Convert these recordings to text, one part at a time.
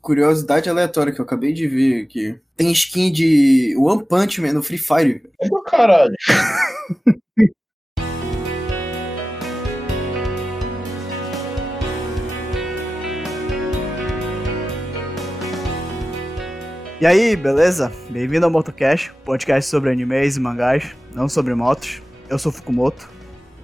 Curiosidade aleatória que eu acabei de ver aqui. Tem skin de One Punch Man no Free Fire. É do caralho. E aí, beleza? Bem-vindo ao MotoCast, podcast sobre animes e mangás, não sobre motos. Eu sou Fukumoto.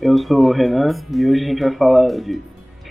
Eu sou o Renan e hoje a gente vai falar de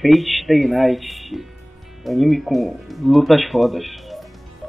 Fate Stay Night, anime com lutas fodas.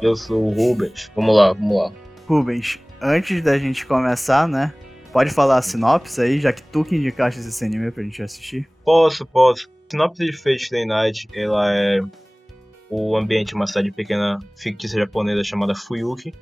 Eu sou o Rubens. Vamos lá, vamos lá. Rubens, antes da gente começar, né? Pode falar a sinopse aí, já que tu que indicaste esse anime pra gente assistir? Posso, posso. A sinopse de Fate Stay Night, ela é o ambiente de uma cidade pequena fictícia japonesa chamada Fuyuki.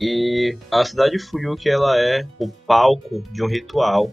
E a cidade de Fuyuki ela é o palco de um ritual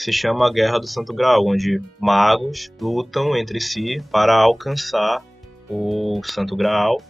que se chama a Guerra do Santo Graal, onde magos lutam entre si para alcançar o Santo Graal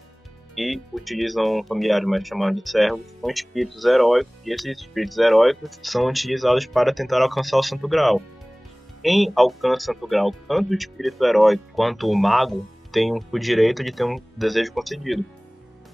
e utilizam familiares mais chamados de servos com espíritos heróicos, e esses espíritos heróicos são utilizados para tentar alcançar o Santo Graal. Quem alcança o Santo Graal, tanto o espírito heróico quanto o mago, tem o direito de ter um desejo concedido.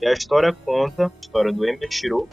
E a história conta a história do Emi Shiro,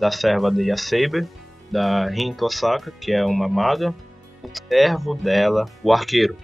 da serva de Yasaber, da Rin Tosaka, que é uma maga, o servo dela, o arqueiro,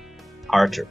Archer.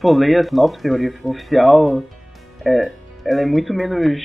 Pô, leia a sinopse oficial, é, ela é muito menos...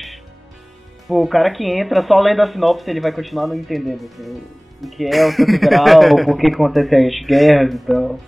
Pô, o cara que entra só lendo a sinopse, ele vai continuar não entendendo assim, o que é o Santo Grau, por que acontecem as guerras e tal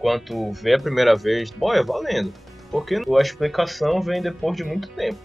quanto vê a primeira vez, boy, é valendo. Porque a explicação vem depois de muito tempo.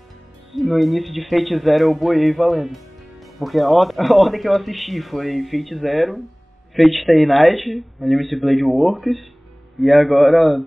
No início de Fate Zero eu boiei valendo. Porque a, or a ordem que eu assisti foi Fate Zero, Fate Stay Night, Unlimited Blade Works, e agora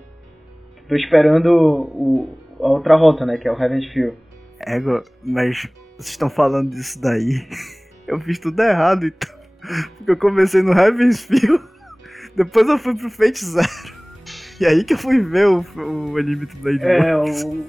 tô esperando o, a outra rota, né, que é o Heaven's Feel. Ego, mas vocês estão falando disso daí. Eu fiz tudo errado então. Porque eu comecei no Heaven's Feel, depois eu fui pro Fate Zero. E aí que eu fui ver o, o do Blade É, o...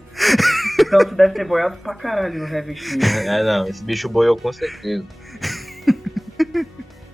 Então tu deve ter boiado pra caralho no Heaven Shield. É, não, esse bicho boiou com certeza.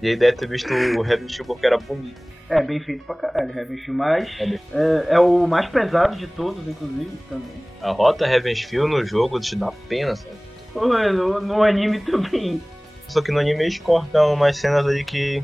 e aí deve ter visto o Heaven Shield porque era bonito. É, bem feito pra caralho, Heaven Shield, mas é, é, é, o mais pesado de todos, inclusive, também. A rota Heaven Shield no jogo te dá pena, sabe? Pô, no, no anime também. Só que no anime eles cortam umas cenas aí que...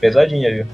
Pesadinha, viu?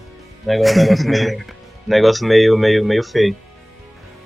Negócio, negócio meio negócio meio, meio, meio feio.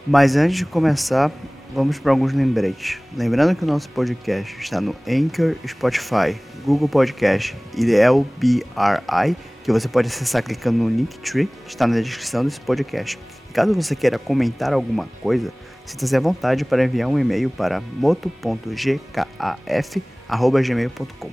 Mas antes de começar, vamos para alguns lembretes. Lembrando que o nosso podcast está no Anchor, Spotify, Google Podcast e LBRI, que você pode acessar clicando no Linktree, que está na descrição desse podcast. E caso você queira comentar alguma coisa, sinta-se à vontade para enviar um e-mail para moto.gkaf.gmail.com.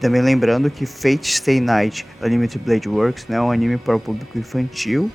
Também lembrando que Fate Stay Night Unlimited Blade Works não é um anime para o público infantil,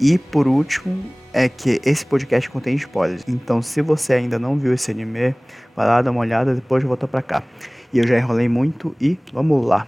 e por último, é que esse podcast contém spoilers. Então, se você ainda não viu esse anime, vai lá dar uma olhada, depois volta pra cá. E eu já enrolei muito e vamos lá.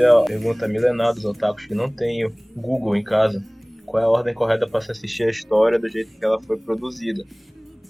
Responder a pergunta milenar dos otakus que não tem Google em casa. Qual é a ordem correta para se assistir a história do jeito que ela foi produzida?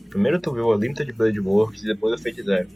Primeiro tu viu o Limited Blade Works e depois o Fate Zero.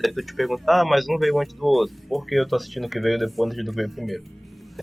Daí tu te perguntar, ah, mas um veio antes do outro. Por que eu tô assistindo o que veio depois antes do que veio primeiro?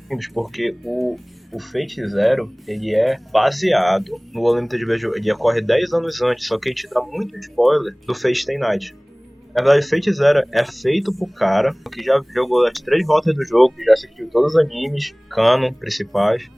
Simples, porque o, o Fate Zero, ele é baseado no Unlimited Blade Works. Ele ocorre 10 anos antes, só que ele te dá muito spoiler do Fate Stay Night. Na verdade, Zero é feito pro cara que já jogou as três rotas do jogo, já assistiu todos os animes, canon, principais,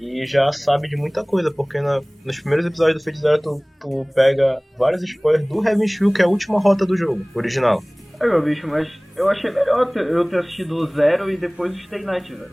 e já sabe de muita coisa, porque na, nos primeiros episódios do Zero tu, tu pega vários spoilers do Heaven Shield, que é a última rota do jogo, original. É, meu bicho, mas eu achei melhor eu ter assistido o Zero e depois o Stay Night, velho.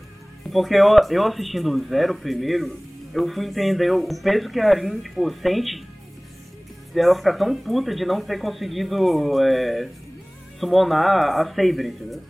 Porque eu, eu assistindo o Zero primeiro, eu fui entender o peso que a Arin, tipo, sente ela ficar tão puta de não ter conseguido é, summonar a Sabre, entendeu?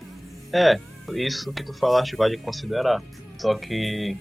É, isso que tu falaste vale considerar. Só que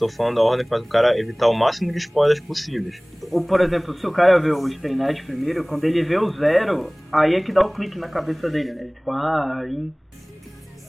tô falando da ordem para o cara evitar o máximo de spoilers possíveis. Ou, por exemplo, se o cara vê o Stay Night primeiro, quando ele vê o zero, aí é que dá o clique na cabeça dele, né? Tipo, ah, aí.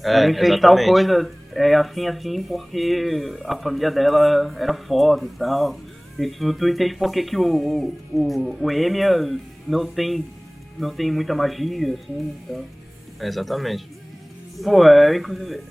É, fez tal coisa é, assim, assim, porque a família dela era foda e tal. E tu, tu entende por que, que o, o, o, Emiya não tem, não tem muita magia, assim, então... É, exatamente. Pô, é, inclusive,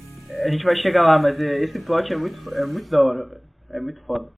a gente vai chegar lá, mas é, esse plot é muito, é muito da hora, velho. É muito foda.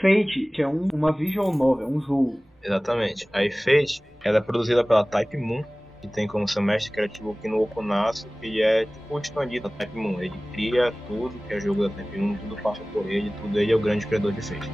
Fate, que é um, uma visual novel, um jogo. Exatamente. Aí Fate, ela é produzida pela Type Moon, que tem como seu mestre criativo o Kino Okunasu, que é tipo o expandido da Type Moon. Ele cria tudo que é jogo da Type Moon, tudo passa por ele, tudo ele é o grande criador de Fate.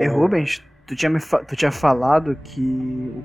E Rubens, tu tinha, me tu tinha falado que o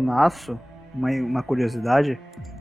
Nasu, uma, uma curiosidade,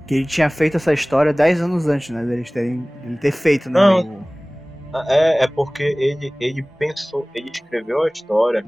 que ele tinha feito essa história 10 anos antes, né? Deles terem, dele ter feito, né? Não. o- É, é porque ele, ele pensou, ele escreveu a história,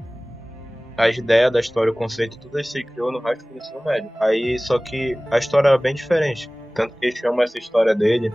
as ideias da história, o conceito, tudo isso ele criou no resto do ensino médio. Aí, só que a história era bem diferente. Tanto que ele chama essa história dele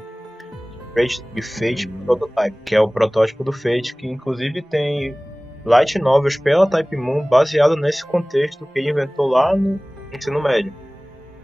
de Fate Prototype, que é o protótipo do Fate, que inclusive tem light novels pela Type Moon baseado nesse contexto que ele inventou lá no ensino médio.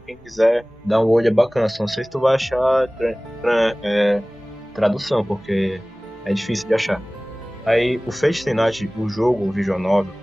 Quem quiser dar um olho é bacana, só não sei se tu vai achar tra- tra- é, tradução, porque é difícil de achar. Aí o Fate Night, o jogo, o Visual Novel,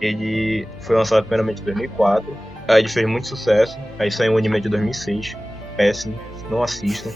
ele foi lançado primeiramente em 2004, aí ele fez muito sucesso, aí saiu um anime de 2006, péssimo, não assistam.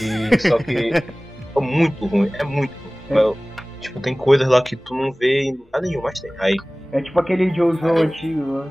E só que é muito ruim, é muito ruim. Eu- tipo, tem coisas lá que tu não vê em lugar nenhum, mas tem. Aí, É tipo aquele Jojo antigo lá.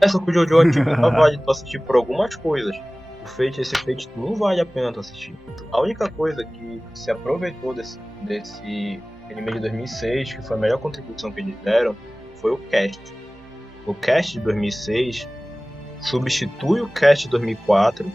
essa com o Jojo antigo não vale tu assistir por algumas coisas. O Fate, esse Fate não vale a pena tu assistir. A única coisa que se aproveitou desse, desse anime de 2006, que foi a melhor contribuição que eles deram, foi o cast. O cast de 2006 substitui o cast de 2004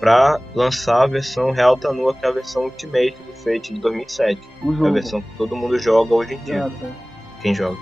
para lançar a versão Real Tanua, que é a versão Ultimate do Fate de 2007. O É a versão que todo mundo joga hoje em dia Ah, tá. quem joga.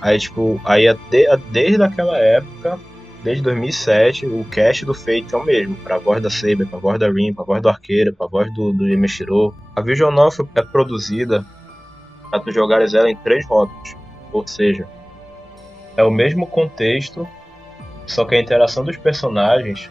Aí, tipo, aí a de- a- desde aquela época, desde 2007, o cast do Fate é o mesmo. Pra voz da Saber, pra voz da Rin, pra voz do Arqueiro, pra voz do, do Yamashiro. A Visual Novel é produzida pra tu jogares ela em três rótulos. Ou seja, é o mesmo contexto, só que a interação dos personagens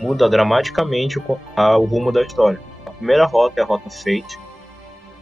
muda dramaticamente o, a- o rumo da história. A primeira rota é a rota Fate,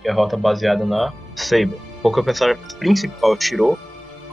que é a rota baseada na Saber. Porque o personagem principal, Shiro,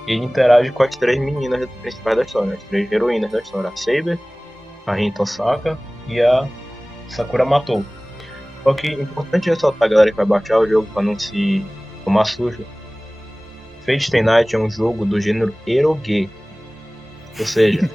ele interage com as três meninas principais da história, as três heroínas da história, a Saber, a Rin Tosaka e a Sakura Matou. Só que é importante ressaltar, galera que vai baixar o jogo para não se tomar sujo. Fate Stay Night é um jogo do gênero eroge. Ou seja,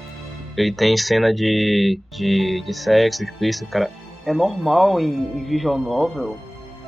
ele tem cena de, de, de sexo explícito, cara. É normal em, em visual novel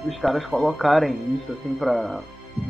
os caras colocarem isso assim pra.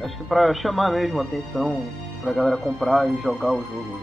Acho que pra chamar mesmo a atenção pra galera comprar e jogar o jogo.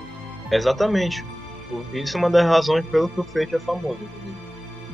Exatamente. Isso é uma das razões pelo que o Fate é famoso.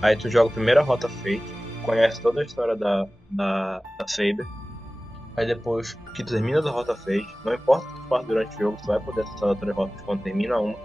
Aí tu joga a primeira rota Fate, conhece toda a história da, da, da Saber. Aí depois que tu termina a rota Fate, não importa o que tu faz durante o jogo, tu vai poder acessar outras rotas quando termina uma.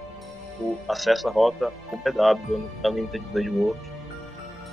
Tu acessa a rota UPW, Unlimited Blade World,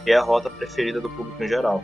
que é a rota preferida do público em geral.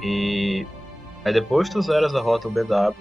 E aí depois tu zeras a rota UBW,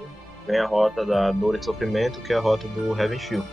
vem a rota da Dor e Sofrimento, que é a rota do Heaven Shield.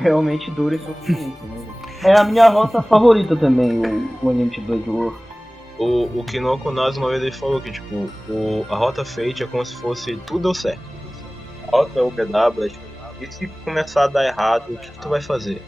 Realmente dura e sofrimento, né? É a minha rota favorita também, o, o anime de Blood War. O, o Kinoko vez ele falou que, tipo, o, a rota Fate é como se fosse tudo deu certo. A rota UBW é tipo, e se começar a dar errado, o que, que tu vai fazer?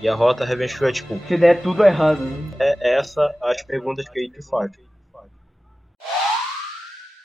E a rota Revenge é tipo, Se der tudo errado, né? é essa as perguntas que ele te faz.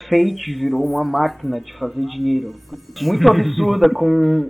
Fate virou uma máquina de fazer dinheiro. Muito absurda com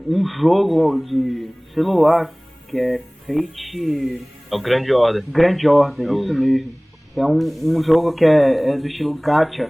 um jogo de celular que é Fate É o grande ordem. Grand Order, É o- isso mesmo. É um, um jogo que é, é do estilo gacha,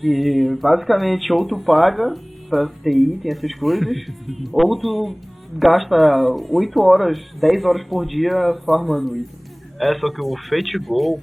que basicamente ou tu paga pra ter item, essas coisas, ou tu gasta 8 horas, 10 horas por dia farmando item. É, só que o Fate Go,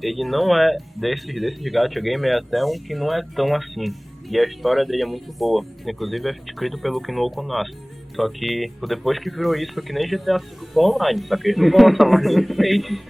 ele não é desses, desses gacha game, é até um que não é tão assim. E a história dele é muito boa. Inclusive é escrito pelo Kinoko Nasu. Só que tipo, depois que virou isso, foi que nem GTA V com online, só que eles não vão lançar mais Fate.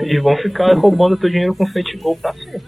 Eles vão ficar roubando teu dinheiro com Fate Go pra sempre.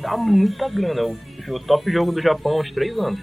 Dá muita grana. O, o top jogo do Japão há uns 3 anos.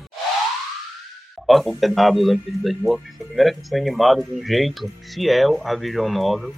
O PW da Blood Wolf foi a primeira que foi animado de um jeito fiel à visual novel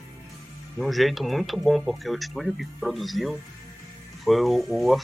de um jeito muito bom, porque o estúdio que produziu foi o, o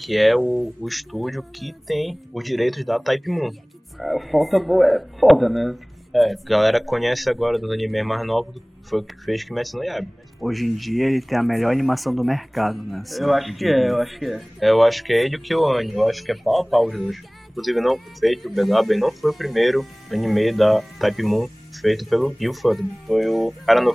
que é o, o estúdio que tem os direitos da Type Moon. Ah, o Faltable é foda, né? É, a galera conhece agora dos animes mais novos, do- foi o que fez Kimetsu no Yaiba. Hoje em dia ele tem a melhor animação do mercado, né? assim, Eu acho que é, eu acho que é. Eu acho que é ele e o Kyoani, eu acho que é pau a pau os dois. Inclusive, não feito o BW, não foi o primeiro anime da Type Moon feito pelo Ufotable. Foi o Cara no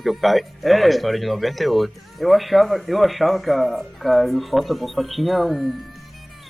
Kyokai, que é uma É. história de 98. Eu achava, eu achava que a, que a só tinha um.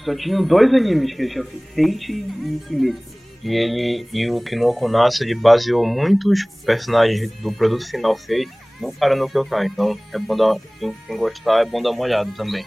Só tinham dois animes que eles tinham feito, Fate e Kimetsu. E ele e o Kinoko Nasa ele baseou muitos personagens do produto final feito no cara no Kyokai. Então é bom dar, quem, quem gostar é bom dar uma olhada também.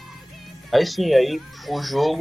Aí sim, aí o jogo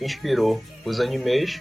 inspirou os animes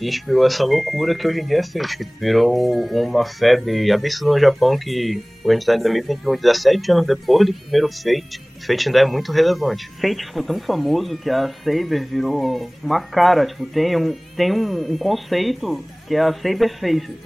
e inspirou essa loucura que hoje em dia é Fate, que virou uma febre absurda no Japão que hoje a gente tá em 2021, 17 anos depois do primeiro Fate, Fate ainda é muito relevante. Fate ficou tão famoso que a Saber virou uma cara, tipo, tem um, tem um, um conceito que é a Saber Face.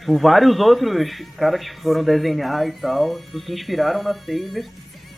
Tipo, vários outros caras que foram desenhar e tal, tipo, se inspiraram na Saber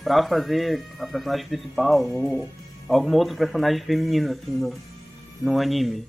pra fazer a personagem principal ou algum outro personagem feminino assim no, no anime.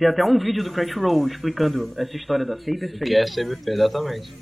Tem até um vídeo do Crunchyroll explicando essa história da Saber O Face. que é CBP, exatamente.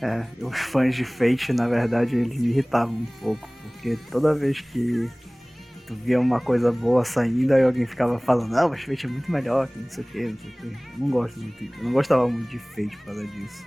É, os fãs de Fate, na verdade, eles me irritavam um pouco, porque toda vez que tu via uma coisa boa saindo, aí alguém ficava falando, não, mas Fate é muito melhor, que não sei o que, não sei o que. Eu não gosto muito, eu não gostava muito de Fate por causa disso.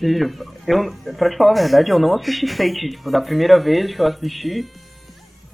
Sério, eu, pra te falar a verdade, eu não assisti Fate, tipo, da primeira vez que eu assisti,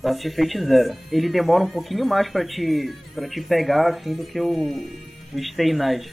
assisti Fate Zero. Ele demora um pouquinho mais pra te, pra te pegar, assim, do que o, o Stay Night.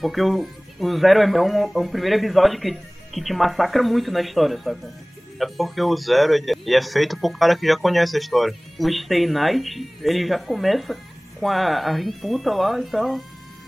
Porque o, o Zero é um, é um primeiro episódio que, que te massacra muito na história, saca? É porque o Zero ele, ele é feito pro cara que já conhece a história. O Stay Night, ele já começa com a, a rimputa lá e tal.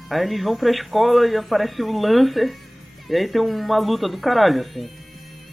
Aí eles vão pra escola e aparece o Lancer. E aí tem uma luta do caralho, assim.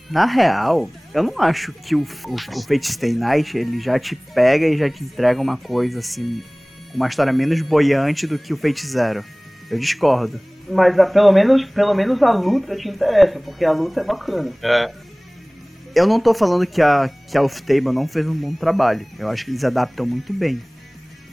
Na real, eu não acho que o, o, o Fate Stay Night, ele já te pega e já te entrega uma coisa, assim, uma história menos boiante do que o Fate Zero. Eu discordo. Mas a- pelo, menos, pelo menos a luta te interessa, porque a luta é bacana. É, Eu não tô falando que a, que a Off-Table não fez um bom trabalho. Eu acho que eles adaptam muito bem.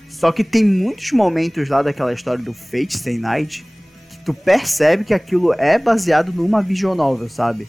Só que tem muitos momentos lá daquela história do Fate Stay Night que tu percebe que aquilo é baseado numa visual novel, sabe?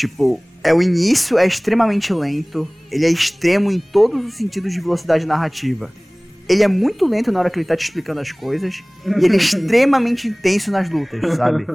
Tipo, é o início é extremamente lento, ele é extremo em todos os sentidos de velocidade narrativa. Ele é muito lento na hora que ele tá te explicando as coisas, e ele é extremamente intenso nas lutas, sabe?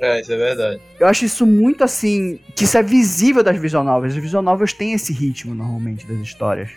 é, isso é verdade. Eu acho isso muito assim. Que isso é visível das visual novels. As visual novels têm esse ritmo normalmente das histórias.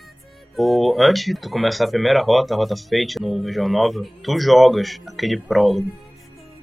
O, antes de tu começar a primeira rota, a rota Fate no Visual Novel, tu jogas aquele prólogo,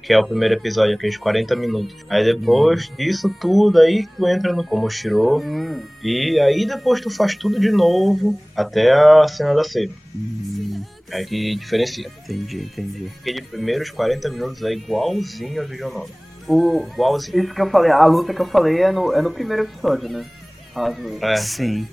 que é o primeiro episódio, aqueles 40 minutos. Aí depois disso tudo, aí tu entra no Komoshiro, Hum, e aí depois tu faz tudo de novo, até a cena da Saber. Hum, Aí que diferencia. entendi, entendi. Aquele primeiros 40 minutos é igualzinho a Visual Novel. o, Igualzinho. isso que eu falei, a luta que eu falei é no, é no primeiro episódio, né? Caso. É, Sim.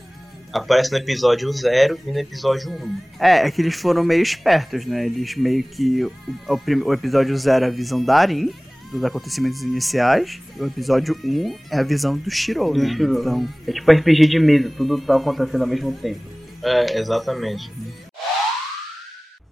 Aparece no episódio 0 e no episódio 1. É, é que eles foram meio espertos, né? Eles meio que. O, o, o episódio 0 é a visão da Arin, dos acontecimentos iniciais. E o episódio 1 um é a visão do Shiro, Do né? Shiro. Então. É tipo RPG de mesa, tudo tá acontecendo ao mesmo tempo. É, exatamente.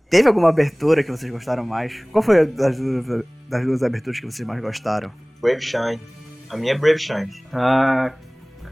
Teve alguma abertura que vocês gostaram mais? Qual foi a das duas, das duas aberturas que vocês mais gostaram? Brave Shine. A minha é Brave Shine. Ah,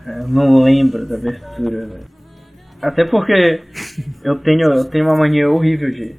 eu não lembro da abertura, velho. Até porque eu tenho, eu tenho uma mania horrível de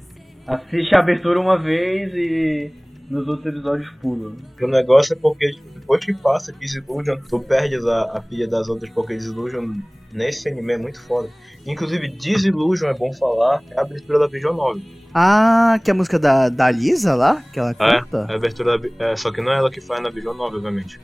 assistir a abertura uma vez e nos outros episódios pulo. O negócio é porque tipo, depois que passa Disillusion, tu perdes a, a pilha das outras, porque Disillusion nesse anime é muito foda. Inclusive, Disillusion é bom falar, é a abertura da Visual Novel. Ah, que é a música da, da Lisa lá? Que ela É, canta? é a abertura da, é, só que não é ela que faz na Visual Novel, obviamente.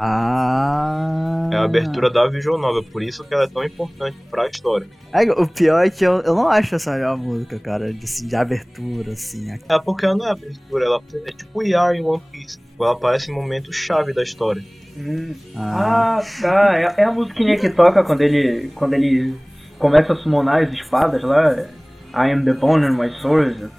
Ah. É a abertura da Visual Novel, por isso que ela é tão importante pra história. É, o pior é que eu, eu não acho essa melhor música, cara, de, assim, de abertura, assim. É porque ela não é abertura, ela é tipo Yar em One Piece. Ela aparece em momento chave da história. Hum. Ah, Ah, tá. É, é a musiquinha que toca quando ele. quando ele começa a summonar as espadas lá. I am the bone and my sword.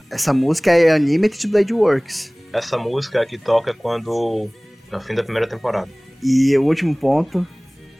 essa música é Unlimited Blade Works. Essa música é a que toca quando. no fim da primeira temporada. E o último ponto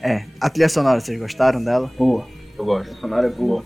é, a trilha sonora, vocês gostaram dela? Boa, Eu gosto. a sonora é boa.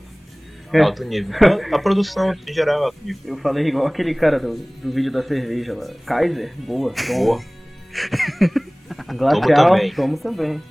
É alto nível. A produção em geral é alto nível. Eu falei igual aquele cara do, do vídeo da cerveja lá. Kaiser, boa. Toma. Boa. Glacial, também. tomo também.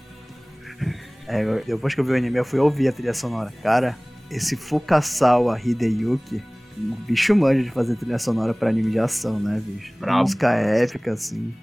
É, eu- depois que eu vi o anime, eu fui ouvir a trilha sonora. Cara, esse Fukasawa Hideyuki, um bicho manja de fazer trilha sonora pra anime de ação, né, bicho? Brabo. Música épica, assim.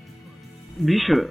Bicho,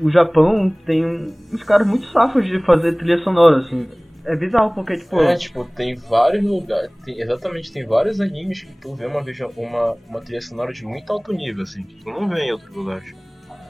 o Japão tem um- uns caras muito safos de fazer trilha sonora, assim. É bizarro porque, tipo, É, tipo, tem vários lugares. Tem, exatamente, tem vários animes que tu vê uma, uma, uma trilha sonora de muito alto nível, assim, que tu não vê em outros lugares.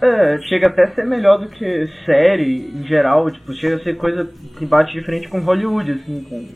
é, chega até a ser melhor do que série em geral, tipo, chega a ser coisa que bate de frente com Hollywood, assim, com,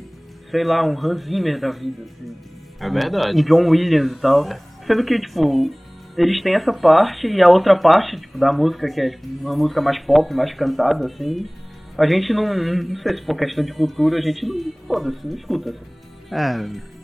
sei lá, um Hans Zimmer da vida, assim. É um verdade. John Williams e tal. Sendo que, tipo, eles têm essa parte e a outra parte, tipo, da música, que é tipo, uma música mais pop, mais cantada, assim. A gente não. Não sei se por questão de cultura, a gente não. Foda-se, não escuta. Assim. É,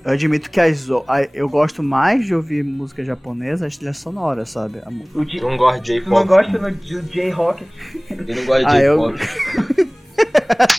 eu admito que as, eu gosto mais de ouvir música japonesa, as trilhas sonoras, sabe? A O J- Tu não gosta de Tu não J-pop. gosta no, do J-Rock? Ele não gosta de Ah, eu- J-pop.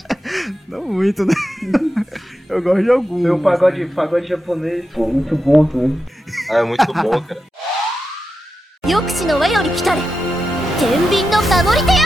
Não muito, né? eu gosto de alguns. Meu pagode, pagode japonês, pô, muito bom também. Ah, é muito bom, cara. 抑止の輪より来たれ天秤の守り手よ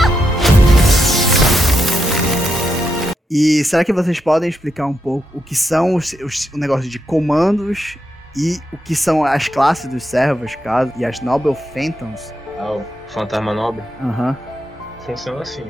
E será que vocês podem explicar um pouco o que são os, os- o negócio de comandos e o que são as classes dos servos, caso, e as Noble Phantoms? Ah, o Fantasma Nobre Aham. funciona assim.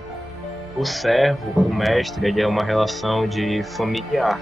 O servo, o mestre, ele é uma relação de familiar.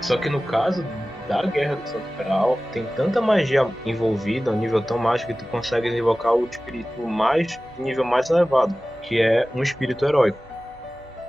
Só que no caso da Guerra do Santo Graal, tem tanta magia envolvida, um nível tão mágico que tu consegue invocar o espírito mais nível mais elevado, que é um espírito heróico.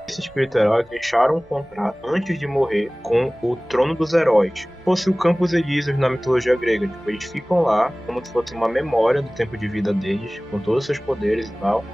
Esse espírito heróico deixaram um contrato antes de morrer com o trono dos heróis. Fosse o Campos Elíseos na mitologia grega. Tipo, eles ficam lá como se fosse uma memória do tempo de vida deles, com todos os seus poderes e tal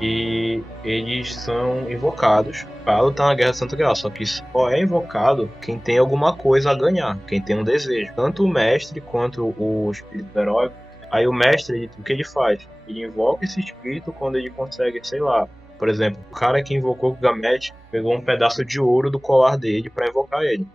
e eles são invocados para lutar na Guerra do Santo Graal. Só que só é invocado quem tem alguma coisa a ganhar, quem tem um desejo. Tanto o mestre quanto o espírito heróico. Aí o mestre, ele- o que ele faz? Ele invoca esse espírito quando ele consegue, sei lá. Por exemplo, o cara que invocou o Gamet pegou um pedaço de ouro do colar dele para invocar ele.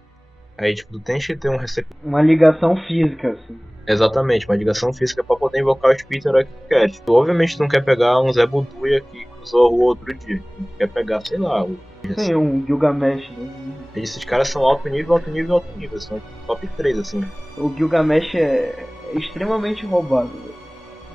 Aí, tipo, tu tens que ter um receptor. Uma ligação física, assim. Exatamente, uma ligação física para poder invocar o espírito herói que tu quer. Tu, obviamente não quer pegar um Zé Buduia que rua outro dia. Quer pegar, sei lá, o. Sim, um Gilgamesh. né? Esses caras são alto nível, alto nível, alto nível. São top 3, assim. O Gilgamesh é extremamente roubado.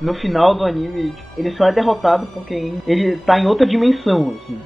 No final do anime, ele só é derrotado porque ele tá em outra dimensão, assim.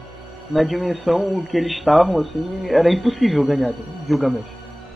Na dimensão que eles estavam, assim, era impossível ganhar do Gilgamesh.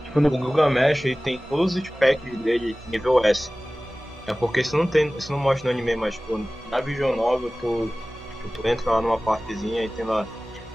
Tipo, no... O Gilgamesh ele tem todos os packs dele nível S. É porque isso não tem. Isso não mostra no anime, mas tipo, na Vision Novel tu, tipo, tu entra lá numa partezinha e tem lá.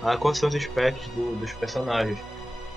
Ah, quais são os specs do- dos personagens?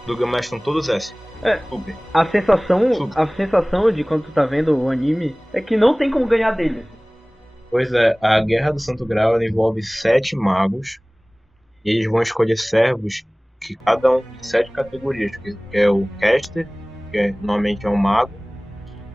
Do Gilgamesh são todos S. É. Super. A sensação, Super. a sensação de quando tu tá vendo o anime é que não tem como ganhar dele. Pois é, a Guerra do Santo Graal envolve sete magos. E eles vão escolher servos que cada um tem sete categorias. Que é o Caster, que é, normalmente é um mago.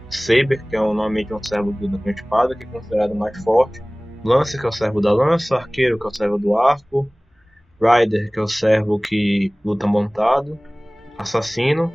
Saber, que é um, normalmente um servo do, da espada, que é considerado mais forte. Lancer, que é o servo da lança. Arqueiro, que é o servo do arco. Rider, que é o servo que luta montado. Assassino.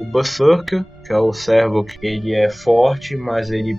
O Berserker, que é o servo que ele é forte, mas ele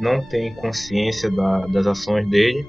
não tem consciência da- das ações dele.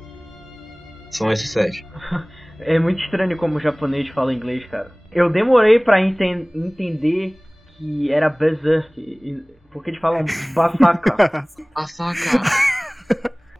São esses sete. É muito estranho como o japonês fala inglês, cara. Eu demorei pra enten- entender que era Berserk, porque eles falam Basaka. Asaka!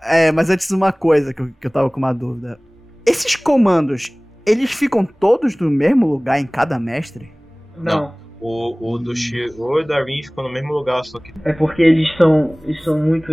É, mas antes uma coisa que eu, que eu tava com uma dúvida. Esses comandos, eles ficam todos no mesmo lugar em cada mestre? Não, O, o do Shiro e da Rin ficam no mesmo lugar, só que é porque eles são, eles são muito,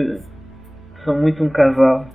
são muito um casal.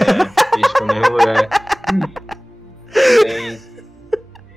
é, eles ficam no mesmo lugar. Tem,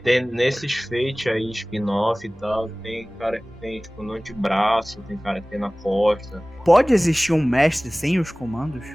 tem nesses feitos aí, spin-off e tal, tem cara que tem tipo no antebraço, tem cara que tem na costa. Pode existir um mestre sem os comandos?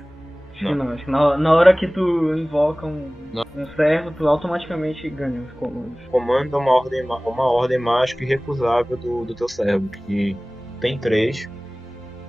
Acho que não, acho que na, na hora que tu invoca um, Não. um servo, tu automaticamente ganha os comandos. comando é uma ordem, ma- uma ordem mágica irrecusável do, do teu servo, que tem três.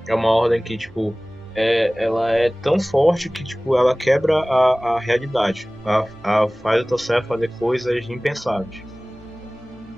É uma ordem que, tipo, é, ela é tão forte que, tipo, ela quebra a, a realidade. A, a- faz o teu servo fazer coisas impensáveis.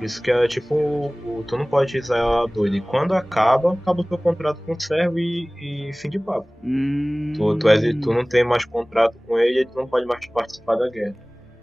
Isso que é tipo, o, tu não pode usar ela doida. E quando acaba, acaba o teu contrato com o servo e, e fim de papo. Hum... Tu, tu, és, tu não tem mais contrato com ele e tu não pode mais participar da guerra.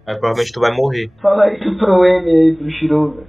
Aí provavelmente tu vai morrer. Fala isso pro M aí, pro Shiro.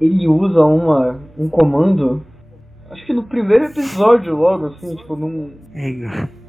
Ele usa uma, um comando. Acho que no primeiro episódio, logo, assim, tipo, num.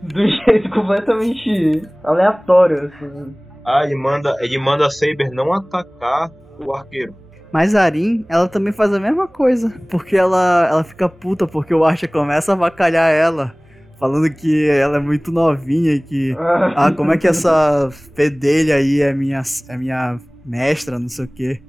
De um jeito completamente aleatório, assim. Ah, ele manda, ele manda a Saber não atacar o arqueiro. Mas a Arin, ela também faz a mesma coisa. Porque ela, ela fica puta porque o Archer começa a avacalhar ela. Falando que ela é muito novinha e que. Ah, como é que essa fedelha aí é minha, é minha mestra, não sei o quê.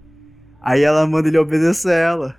Aí ela manda ele obedecer ela.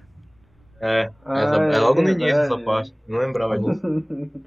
É, Ah, essa- é é logo no início verdade. essa parte. Não lembrava disso.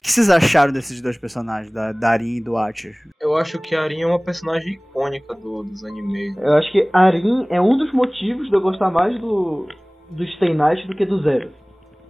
O que vocês acharam desses dois personagens, da, da Arin e do Archer? Eu acho que a Arin é uma personagem icônica do, dos animes. Eu acho que Arin é um dos motivos de eu gostar mais do, do Stay Night do que do Zero.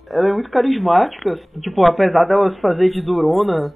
Ela é muito carismática, tipo, apesar dela se fazer de durona,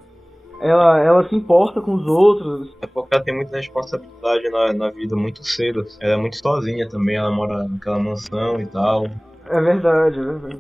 ela, ela se importa com os outros. É porque ela tem muita responsabilidade na, na vida muito cedo. Ela é muito sozinha também, ela mora naquela mansão e tal. É verdade, é verdade.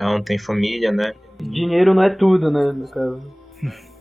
Ela não tem família, né? Dinheiro não é tudo, né, no caso.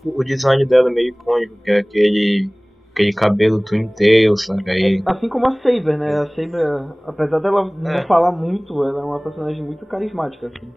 O design dela é meio icônico, que é aquele, aquele cabelo twin tail, sabe? Aí, Assim como a Saber, né? A Saber, apesar dela não É. falar muito, ela é uma personagem muito carismática, assim.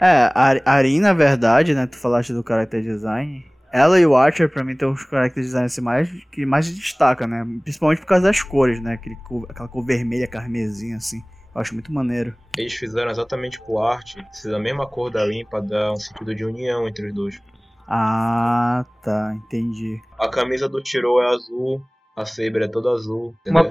É, a a Arin, na verdade, né? Tu falaste do character design. Ela e o Archer, pra mim, tem os character design assim, mais, que mais se destaca, né? Principalmente por causa das cores, né? Aquele aquela cor vermelha, carmesim, assim. Eu acho muito maneiro. eles fizeram exatamente pro arte, a mesma cor da Lin pra dar um sentido de união entre os dois. Ah, tá, entendi. A camisa do Tiro é azul, a Saber é toda azul. Uma entendeu?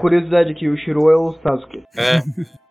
curiosidade aqui, o Shiro é o Sasuke. É,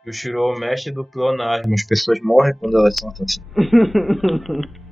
o Shiro é o mestre do pleonasmo. As pessoas morrem quando elas são assim.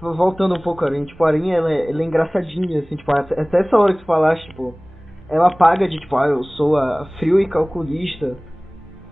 Voltando um pouco, Arin, tipo, a Arin, ela é, ela é engraçadinha, assim, tipo, até até essa hora que tu falaste, tipo, ela paga de, tipo, ah, eu sou a frio e calculista,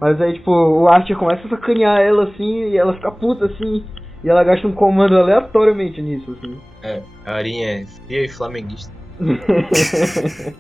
mas aí, tipo, o Archer começa a sacanear ela, assim, e ela fica puta, assim, e ela gasta um comando aleatoriamente nisso, assim. É, a Arin é fria e flamenguista.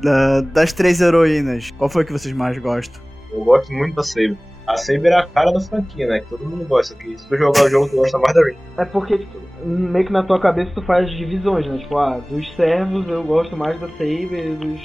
Da- das três heroínas, qual foi que vocês mais gostam? Eu gosto muito da Saber. A Saber é a cara da franquia, né? Que todo mundo gosta. Que se tu jogar o jogo, tu gosta mais da Rin. É porque, tipo, meio que na tua cabeça tu faz divisões, né? Tipo, ah, dos servos eu gosto mais da Saber, dos,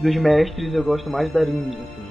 dos mestres eu gosto mais da Arin, assim.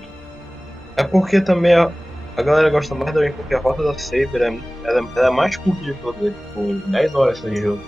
É porque também a, a galera gosta mais da Rin, porque a rota da Saber é, ela, ela é mais curta de todas. É, tipo, 10 horas só de jogo.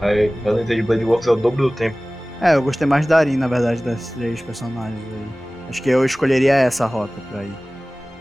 Aí, a lenta de Blood Works é o dobro do tempo. É, eu gostei mais da Arin, na verdade, das três personagens aí. Acho que eu escolheria essa rota pra ir.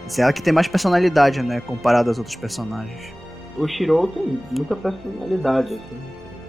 Assim, ela que tem mais personalidade, né, comparado aos outros personagens. O Shiro tem muita personalidade, assim.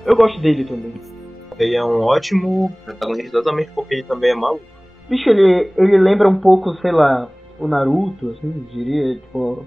Eu gosto dele também. Ele é um ótimo protagonista exatamente porque ele também é maluco. Bicho, ele, ele lembra um pouco, sei lá, o Naruto, assim, diria, tipo.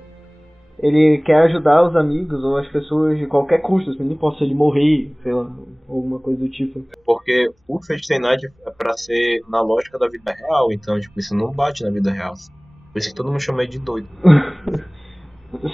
Ele quer ajudar os amigos ou as pessoas de qualquer custo, assim, não importa se ele morrer, sei lá, alguma coisa do tipo. Porque o Night é pra ser na lógica da vida real, então, tipo, isso não bate na vida real. Por isso que todo mundo chama ele de doido.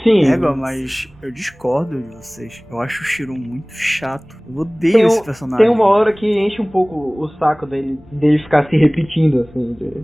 Sim, Égua, mas eu discordo de vocês. Eu acho o Shiro muito chato. Eu odeio Tem esse personagem. tem uma hora que enche um pouco o saco dele, dele ficar se repetindo, assim. de-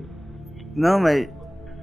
Não, mas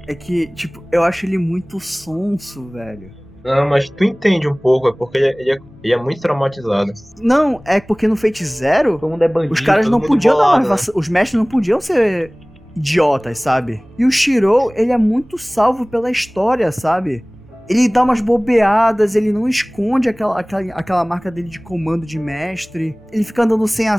é que, tipo, eu acho ele muito sonso, velho. Não, mas tu entende um pouco, é porque ele é, ele é- ele é muito traumatizado. Não, é porque no Fate Zero, Todo mundo é bandido. os caras não podiam dar bolado, mais vac- Os mestres não podiam ser idiotas, sabe? E o Shiro, ele é muito salvo pela história, sabe? Ele dá umas bobeadas, ele não esconde aquela, aquela, aquela marca dele de comando de mestre. Ele fica andando sem a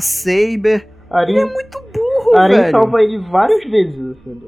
Saber. Arin, Muito burro, Arin velho. salva ele várias vezes, assim.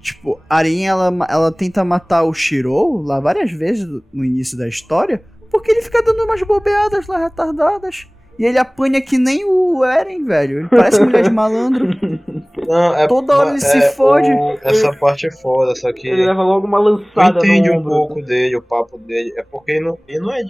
Tipo, a Arin, ela, ela tenta matar o Shiro lá várias vezes no- no início da história, porque ele fica dando umas bobeadas lá retardadas. E ele apanha que nem o Eren, velho. Ele parece mulher de malandro. Não, é, Toda hora ele é, se fode. o- essa parte é foda, só que Ele leva logo uma tu lançada entende um pouco dele, o papo dele. É porque ele não, ele não é.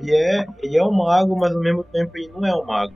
Ele é, ele é um mago, mas ao mesmo tempo ele não é um mago.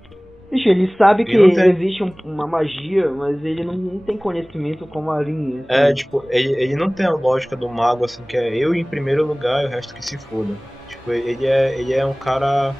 Bicho, ele sabe que Ele não tem- existe um- uma magia, mas ele não, não tem conhecimento como a Arin. assim. É, tipo, ele, ele não tem a lógica do mago, assim, que é eu em primeiro lugar e o resto que se foda. Tipo, ele é, ele é um cara.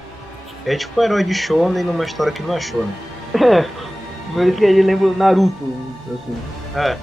É tipo um herói de Shonen numa história que não é Shonen. Por isso que ele lembra o Naruto, assim. É.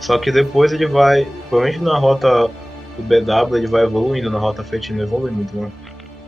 Só que depois ele vai, provavelmente na rota do BW, ele vai evoluindo, na rota Fate não evolui muito, né?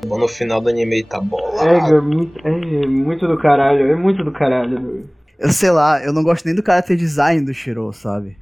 Bom, No final do anime ele tá É, bolado. é, muito, é muito do caralho, é muito do caralho. doido. Eu sei lá, eu não gosto nem do character design do Shiro, sabe?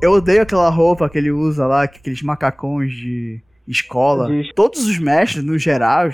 Eu odeio aquela roupa que ele usa lá, que- aqueles macacões de escola. De- Todos os mestres, no geral,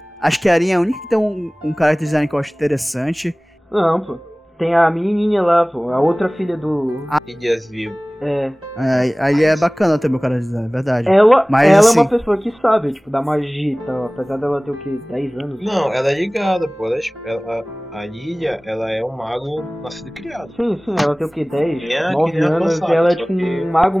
acho que a Arin é a única que tem um, um character design que eu acho interessante. Não, pô. Tem a menininha lá, pô, a outra filha do. Ilhas Vivo. É. É, aí é bacana também o character design, é verdade. Ela, Mas, ela assim- é uma pessoa que sabe, tipo, da magia e tal. Apesar dela ter o quê? 10 anos? Não, ela é ligada, pô. Ela, é- ela- a Lilia, ela é um mago nascido e criado. Sim, sim, ela tem o quê? 10, É, 9 que nem a anos e ela é tipo que- um mago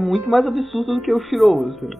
muito mais absurdo do que o Shiro, assim.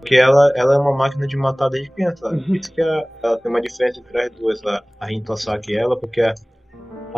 Porque ela, ela é uma máquina de matar desde criança. sabe? Por isso que a- ela tem uma diferença entre as duas, a, a Rin Tosaki e ela, porque a,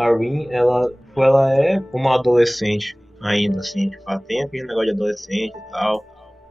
a Rin, ela, tipo, ela é uma adolescente ainda, assim, tipo, ela tem aquele negócio de adolescente e tal.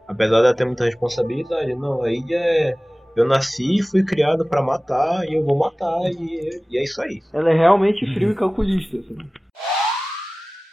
Apesar dela ter muita responsabilidade, não, aí é. Eu nasci e fui criado pra matar e eu vou matar e, e é isso aí. Ela é realmente frio e calculista, assim.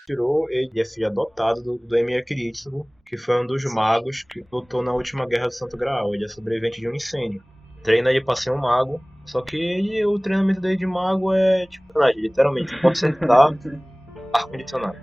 Tirou, ele é filho adotado do, do Emir Kiritsugu, que foi um dos magos que lutou na última guerra do Santo Graal. Ele é sobrevivente de um incêndio. Treina ele pra ser um mago, só que ele, o treinamento dele de mago é tipo, literalmente, você tá ar-condicionado.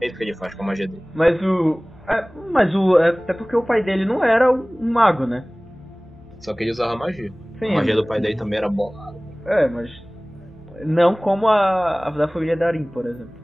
É isso que ele faz com a magia dele. Mas o. é, mas o. é, Até porque o pai dele não era um mago, né? Só que ele usava magia. Sim. A magia do pai dele também era boa. É, mas. Não como a, a da família Darim, por exemplo.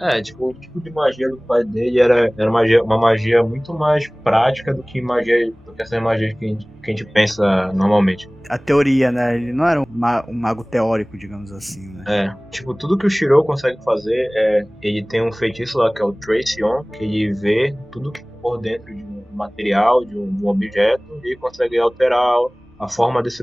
É, tipo, o tipo de magia do pai dele era, era magia, uma magia muito mais prática do que magia do que essas magias que a gente, que a gente pensa normalmente. A teoria, né? Ele não era um, ma- um mago teórico, digamos assim, né? É, tipo, tudo que o Shiro consegue fazer é. Ele tem um feitiço lá que é o Trace On, que ele vê tudo que por dentro de um material, de um, de um objeto, e consegue alterar a forma desse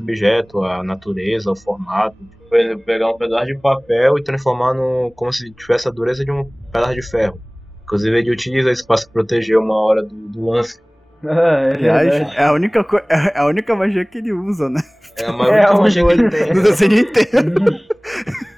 objeto, a natureza, o formato. Por exemplo, pegar um pedaço de papel e transformar no. como se tivesse a dureza de um pedaço de ferro. Inclusive ele utiliza isso para se proteger uma hora do, do lance. Ah, é Aliás, é a única, co- é a única magia que ele usa, né? É a maior É, magia que ele tem. No desenho inteiro.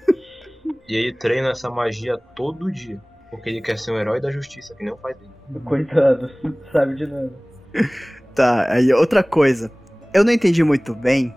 E ele treina essa magia todo dia. Porque ele quer ser um herói da justiça, que nem o pai dele. Coitado, sabe de nada. Tá, aí outra coisa. Eu não entendi muito bem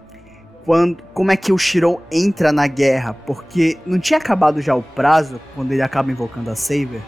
quando, como é que o Shirou entra na guerra, porque não tinha acabado já o prazo quando ele acaba invocando a Saber?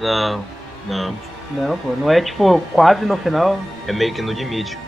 Não, não. Não, pô, não é tipo quase no final. É meio que no limite.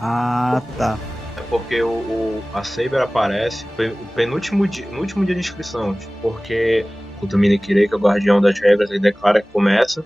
Ah, tá. É porque o, o- a Saber aparece o penúltimo dia, no último dia de inscrição. tipo, Porque o Tomine Kirei, que é o guardião das regras, ele declara que começa.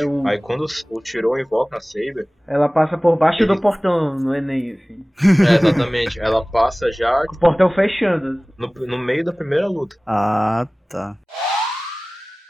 É o- Aí quando o Tiro invoca a Saber, Ela passa por baixo Ele- do portão no Enem, assim. é, exatamente, ela passa já Com o portão fechando. no, no meio da primeira luta. Ah, tá.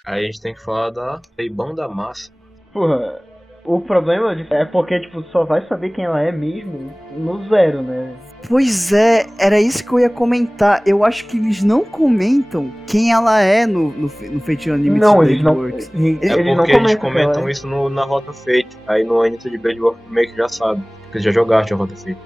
Aí a gente tem que falar da Leibão da Massa. Porra, o problema é porque, tipo, só vai saber quem ela é mesmo no zero, né? Pois é, era isso que eu ia comentar. Eu acho que eles não comentam quem ela é no, no, no Feitiço Anime não, eles não. Works. Eles, É eles não porque eles comentam. quem ela comentam é. isso no- na Rota Fate. Aí no Anito de Blade Work meio que já sabe. Porque já jogaste a Rota Fate.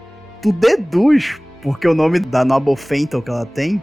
Tu deduz, porque o nome da Noble Phantom que ela tem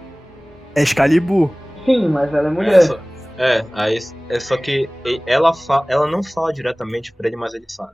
é Excalibur. Sim, mas ela é mulher. só, é, aí, é só que ela, fa, ela não fala diretamente pra ele, mas ele sabe.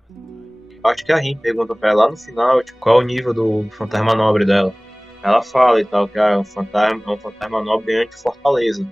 Eu acho que a Rin pergunta pra ela lá no final tipo, qual é o nível do fantasma nobre dela. Ela fala e tal, que ah, é um fantasma, é um fantasma nobre anti-fortaleza.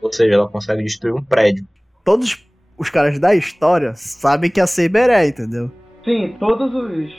Ou seja, ela consegue destruir um prédio. Todos os caras da história sabem que a Saber é, entendeu? Sim, todos os,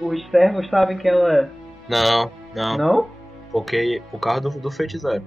os servos sabem que ela é. Não, não, Não? porque por causa do, do feiticeiro.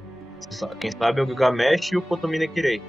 Quem sabe é o Gilgamesh e o Kotomine Kirei.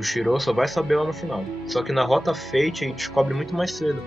O Shiro só vai saber lá no final. Só que na Rota Fate a gente descobre muito mais cedo.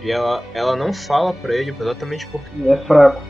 E ela, ela não fala pra ele exatamente porque, E é fraco.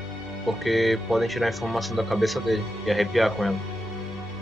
porque podem tirar a informação da cabeça dele e arrepiar com ela.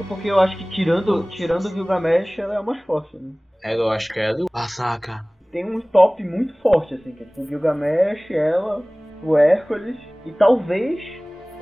É Porque eu acho que tirando, tirando o Gilgamesh, ela é a mais forte, né? É, eu acho que é ela e o Asaka. Tem um top muito forte, assim, que é tipo o Gilgamesh, ela, o Hércules e talvez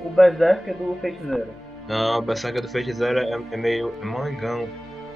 o Berserker do Fate Zero. Não, a Berserker do Feiticeiro é, é meio é molengão.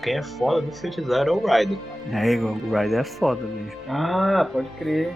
Quem é foda do Feiticeiro é o Ryder. É, o Ryder é foda mesmo. Ah, pode crer.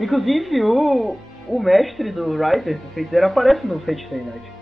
Inclusive o, o mestre do Rider do Fate Zero aparece no Fate Stay Night.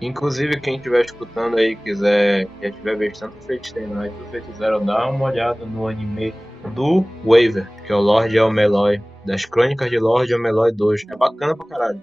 Inclusive, quem estiver escutando aí, quiser, quem estiver vendo tanto Fate Stay Night Zero, dá uma olhada no anime do Waver, que é o Lord Elmeloy, das Crônicas de Lord Elmeloy 2. É bacana pra caralho.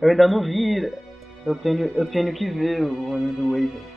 Eu ainda não vi. Eu tenho, eu tenho que ver o anime do Waver.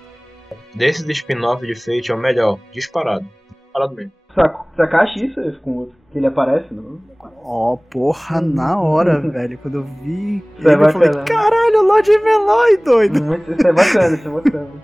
Desses spin-off de Fate é o melhor, disparado. Disparado mesmo. Saco, sacaste isso esse com o outro? Que ele aparece, não? Ó, porra, na hora, velho. Quando eu vi. Isso é ele, eu falei, caralho, Lord Meloy, doido. Muito- Isso é bacana, isso é bacana.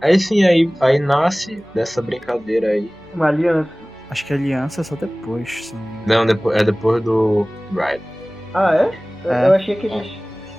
Aí sim, aí, aí nasce dessa brincadeira aí. Uma aliança. Acho que a aliança é só depois. se não depois, é depois do Ride. Ah, é? Eu, É. eu achei que eles.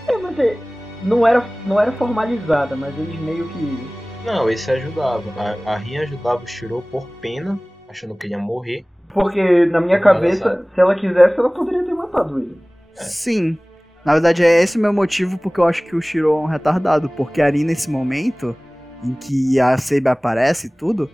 É, mas é- não era, não era formalizada, mas eles meio que. Não, esse ajudava. A, a Rin ajudava o Shiro por pena, achando que ele ia morrer. Porque na minha cabeça, se ela quisesse, ela poderia ter matado ele. Sim. Na verdade, é esse o meu motivo porque eu acho que o Shiro é um retardado. Porque ali nesse momento em que a Saber aparece e tudo,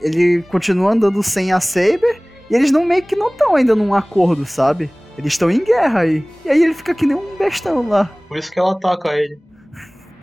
ele continua andando sem a Saber e eles não meio que não estão ainda num acordo, sabe? Eles estão em guerra aí. E aí ele fica que nem um bestão lá. Por isso que ela ataca ele.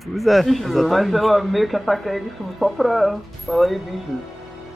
Pois é, Bicho, mas exatamente. ela meio que ataca ele só pra falar aí, bicho.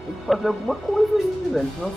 Tem que fazer alguma coisa aí, velho. Senão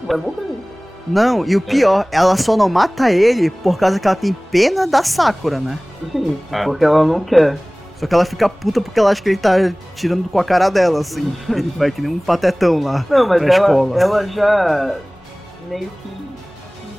tu vai morrer. Não, e o pior, ela só não mata ele por causa que ela tem pena da Sakura, né? Sim, Ah. porque ela não quer. Só que ela fica puta porque ela acha que ele tá tirando com a cara dela, assim. Ele vai que nem um patetão lá. Não, mas Pra ela, escola. ela já meio que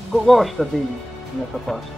gosta dele nessa parte.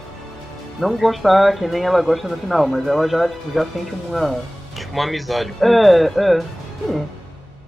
Não gostar que nem ela gosta no final, mas ela já, tipo, já sente uma. Tipo uma amizade. É, é. Sim.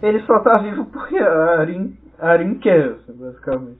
Ele só tá vivo porque a Arin, a Arin quer, basicamente.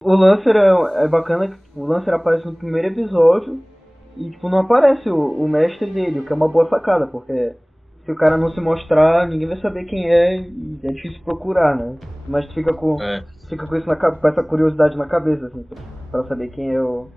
O Lancer é, é bacana que tipo, o Lancer aparece no primeiro episódio e tipo, não aparece o, o mestre dele, o que é uma boa sacada, porque se o cara não se mostrar, ninguém vai saber quem é e é difícil procurar, né? Mas tu fica com, É. fica com, isso na, com essa curiosidade na cabeça, assim, pra saber quem é o.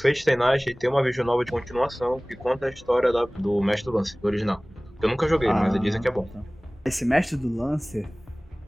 Fate Stay Night tem uma vídeo nova de continuação que conta a história da- do Mestre Lance, do original. Eu nunca joguei, mas Ah, dizem que é bom. tá. Esse mestre do Lancer,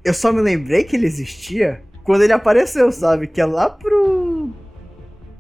eu só me lembrei que ele existia quando ele apareceu, sabe? Que é lá pro.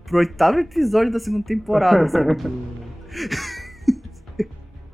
pro oitavo episódio da segunda temporada, sabe?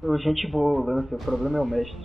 O gente boa, o Lancer, o problema é o mestre.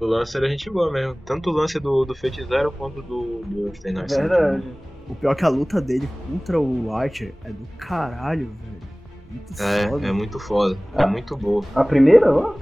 O Lancer é gente boa mesmo. Tanto o lance do, do Fate Zero quanto do, do Night. são gente Verdade. O pior é que a luta dele contra o Archer é do caralho, velho. Muito boa. foda. É, é muito foda. É Ah. muito boa. A primeira, ó?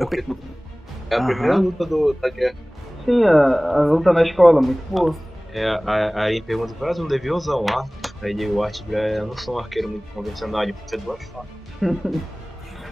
É a Aham. primeira luta do, da guerra. Sim, a, a luta na escola, muito boa. É, a, a Arin pergunta, mas não devia usar um arco? Aí o Art eu não sou um arqueiro muito convencional, ele precisa de duas facas.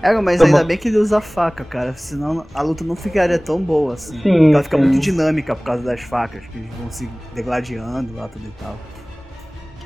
É, mas ainda bem que ele usa faca, cara. Senão a luta não ficaria tão boa assim. Sim, Ela fica sim. muito dinâmica por causa das facas, que eles vão se degladiando lá tudo e tal.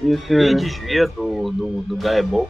Isso. E desvia do, do, do Gaebol.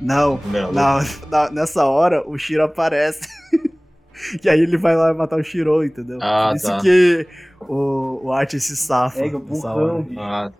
Não, Primeira não, na- nessa hora o Shiro aparece. e aí ele vai lá matar o Shiro, entendeu? Ah, Por isso tá. que o, o Archer se safa. Pega o nessa burrão. Ah,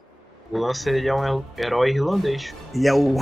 o Lancer ele é um herói irlandês. Ele é o.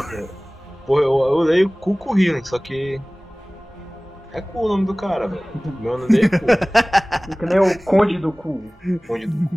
Pô, eu, eu leio Cuco Healing, só que. É cu o nome do cara, velho. Meu nome dele é cu. Que nem o Conde do Cu. Conde do cu.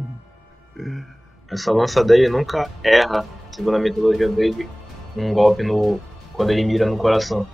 Essa lança dele nunca erra, segundo a mitologia dele, um golpe no. quando ele mira no coração.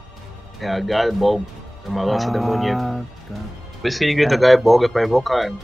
É a Gaebol. É uma lança demoníaca. ah, tá. Por isso que ele grita É. Gaebol é pra invocar ela.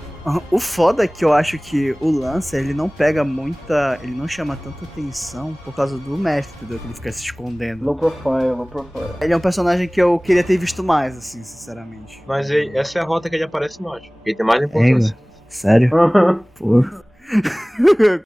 O foda é que eu acho que o Lancer, ele não pega muita. Ele não chama tanta atenção por causa do mestre, entendeu? Que ele fica se escondendo. Low profile, low profile. Ele é um personagem que eu queria ter visto mais, assim, sinceramente. Mas ele- essa é a rota que ele aparece mais. Ele tem mais importância. Sério? Pô.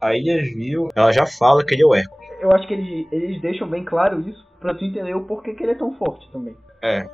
A Ilhas Viu, ela já fala que ele é o Hércules. Eu acho que eles, eles deixam bem claro isso pra tu entender o porquê que ele é tão forte também. É.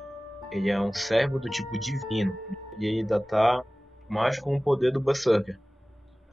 Ele é um servo do tipo divino. E ele ainda tá mais com o poder do Berserker.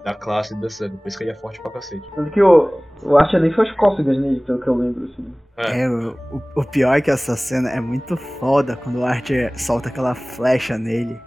Da classe do Berserker. Por isso que ele é forte pra cacete. Tanto que o, o Archer nem faz cócegas nele, pelo que eu lembro, assim. É. É, o, o- o pior é que essa cena é muito foda quando o Archer solta aquela flecha nele.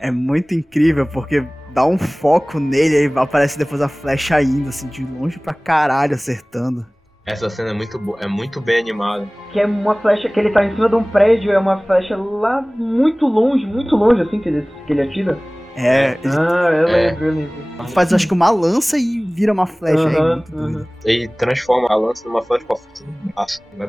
É muito incrível porque dá um foco nele e aparece depois a flecha indo, assim, de longe pra caralho, acertando. Essa cena é muito boa, é muito bem animada. Que é uma flecha que ele tá em cima de um prédio, é uma flecha lá muito longe, muito longe, assim, que ele, que ele atira. É, ele Ah, eu É. lembro, eu lembro. faz acho que uma lança e vira uma flecha. é muito doido. aham. Ele transforma a lança numa flecha com a força do braço. Vai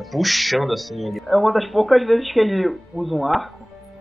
puxando assim ele. É uma das poucas vezes que ele usa um arco,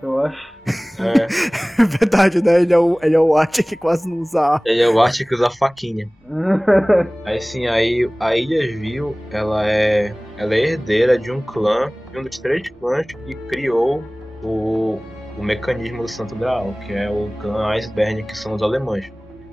eu acho. É, É verdade, né? Ele é o, ele é o Art que quase não usa ele é o arte que usa faquinha. Aí sim, aí a Ilha Vil, ela é, ela é herdeira de um clã, de um dos três clãs que criou o, o mecanismo do Santo Graal, que é o clã Iceberg, que são os alemães.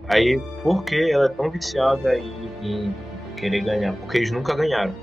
Aí, por que ela é tão viciada em, em querer ganhar? Porque eles nunca ganharam.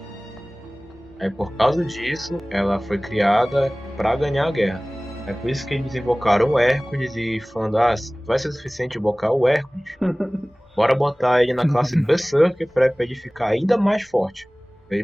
Aí, por causa disso, ela foi criada para ganhar a guerra. É por isso que eles invocaram o Hércules e falando, ah, vai ser suficiente invocar o Hércules. Bora botar ele na classe Berserker pra, pra ele ficar ainda mais forte.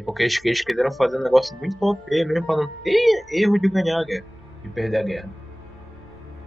Porque eles, eles quiseram fazer um negócio muito OP mesmo pra não ter erro de ganhar a guerra, de perder a guerra.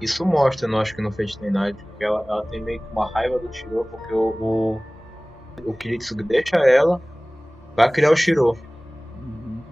Isso mostra, eu acho que no Fate Stay Night, que ela, ela tem meio que uma raiva do Shiro, porque o, o, o Kiritsugu deixa ela pra criar o Shiro.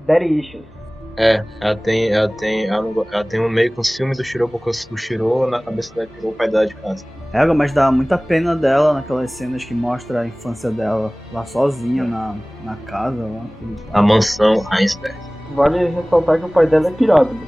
Daddy issues. É, ela tem, ela tem, ela, não ela tem um meio com ciúme do Shiro, porque o Shiro na cabeça dela tirou o pai dela de casa. É, mas dá muita pena dela naquelas cenas que mostra a infância dela lá sozinha na, na casa. Lá. A mansão Heinsberg. Vale ressaltar que o pai dela é pirado. né?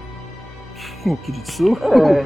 O Kiritsu?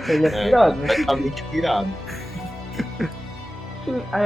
É, ele é É, pirado. né? completamente pirado.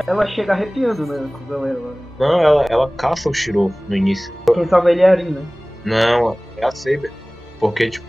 Ela chega arrepiando, né? Quando ela, ela... Não, ela, ela caça o Shiro no início. Quem salva ele é a Arin, né? Não, é a Saber. Porque, tipo,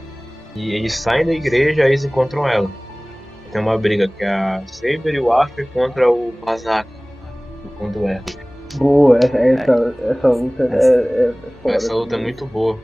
e eles saem da igreja e eles encontram ela. Tem uma briga que é a Saber e o Arthur contra o Bazak. Contra o Hércules. Boa, essa, essa, essa luta é, é, é foda. Essa luta é muito boa.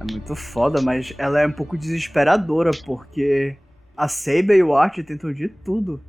É muito foda, mas ela é um pouco desesperadora, porque a Saber e o Art tentam de tudo.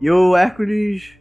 E o Hércules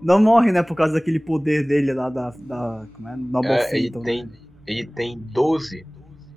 não morre, né, por causa daquele poder dele lá da. da como é? Noble É, tem, ele tem 12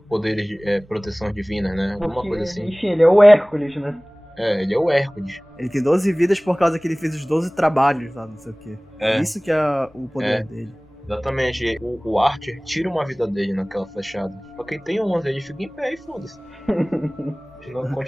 poderes de é, proteção divina, né? Alguma Porque, coisa assim. Enfim, ele é o Hércules, né? É, ele é o Hércules. Ele tem 12 vidas por causa que ele fez os 12 trabalhos lá, não sei o quê. É. Isso que é o poder É. dele. Exatamente. O, o Archer tira uma vida dele naquela flechada. Só que ele tem 11, ele fica em pé e foda-se.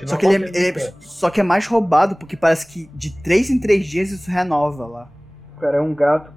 Só que, ele é, ele é- só que é mais roubado, porque parece que de 3 em 3 dias isso renova lá. O cara é um gato.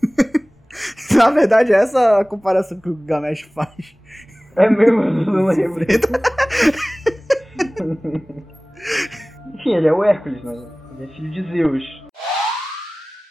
Na verdade, essa é a comparação que o Gamesh faz. É mesmo, eu não lembro. Enfim, ele é o Hércules, né? Ele é filho de Zeus.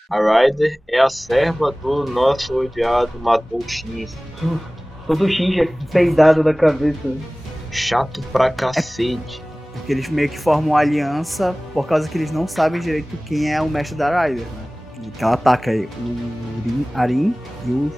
A Ryder é a serva do nosso odiado Matou Shinji. Todo Shinji é peidado da cabeça. Chato pra cacete. Porque eles meio que formam uma aliança por causa que eles não sabem direito quem é o mestre da Ryder, né? Que ela ataca aí o Rin, Arin e o,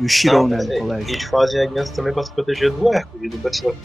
e o Shiro, Não, né, do colégio. Eles fazem aliança também pra se proteger do Hércules, do Berserk.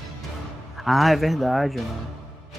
Ah, é verdade, né?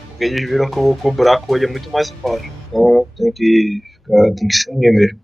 Porque eles viram que o, que o buraco ele é muito mais forte. Então tem que ficar, tem que se unir mesmo.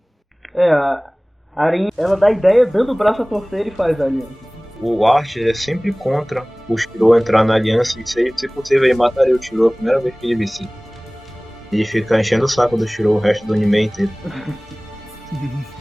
É, a Arin, ela dá ideia dando o braço a torcer e faz a aliança. O Archer é sempre contra o Shiro entrar na aliança e se, se possível ele mataria o Shiro a primeira vez que ele visse. Ele fica enchendo o saco do Shiro o resto do anime inteiro.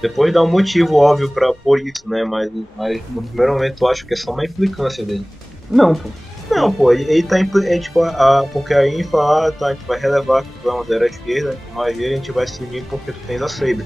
Depois dá um motivo óbvio pra, por isso, né? Mas, mas no primeiro momento eu acho que é só uma implicância dele. Não, pô. Não, pô, ele, ele tá é, tipo, a, porque aí fala, ah, tá, a gente vai relevar que tu é uma zero à esquerda, mas a gente vai se unir porque tu tens a Saber.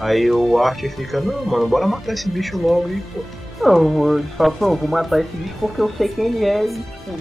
Aí o Archer fica, não, mano, bora matar esse bicho logo e, pô. Não, eu falo, pô, eu vou matar esse bicho porque eu sei quem ele é e, tipo,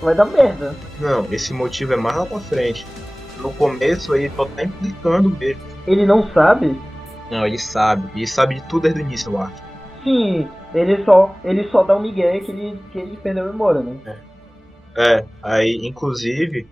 vai dar merda. Não, esse motivo é mais lá pra frente. No começo ele só tá implicando mesmo. Ele não sabe? Não, ele sabe. Ele sabe de tudo desde o início, o Archer. Sim, ele só, ele só dá um migué que ele, que ele perdeu a memória, né? É, aí inclusive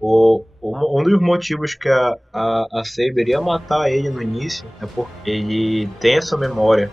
o, o- um dos motivos que a, a, a Saber ia matar ele no início é porque ele tem essa memória.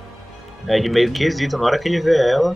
Aí ele meio que hesita na hora que ele vê ela.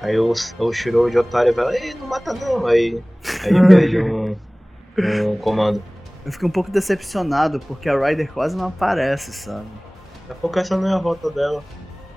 Aí o, o Shiro de otário vai, ei, não mata não. Aí, aí ele perde um, um comando. Eu fiquei um pouco decepcionado porque a Ryder quase não aparece, sabe? É porque essa não é a rota dela.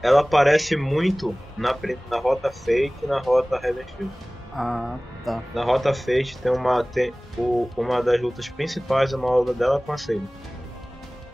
Ela aparece muito na, na rota Fake e na rota Heaven Shield. Ah, tá. Na Rota Fate tem uma tem o, uma das lutas principais é uma luta dela com a Saber.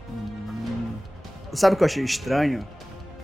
Hum. Sabe o que eu achei estranho?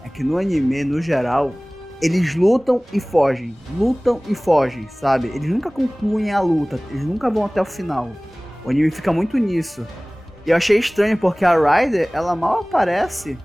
É que no anime, no geral, eles lutam e fogem, lutam e fogem, sabe? Eles nunca concluem a luta, eles nunca vão até o final. O anime fica muito nisso. E eu achei estranho porque a Ryder, ela mal aparece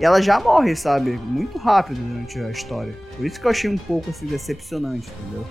e ela já morre, sabe? Muito rápido durante a história. Por isso que eu achei um pouco assim decepcionante, entendeu?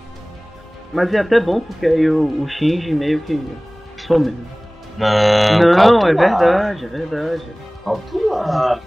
Mas é até bom porque aí o, o Shinji meio que some. Não, Não, é verdade, é verdade. lá.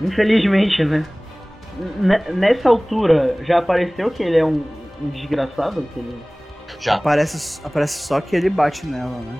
Infelizmente, né? Nessa altura já apareceu que ele é um, um desgraçado? Que ele... Já. Aparece, aparece só que ele bate nela, né?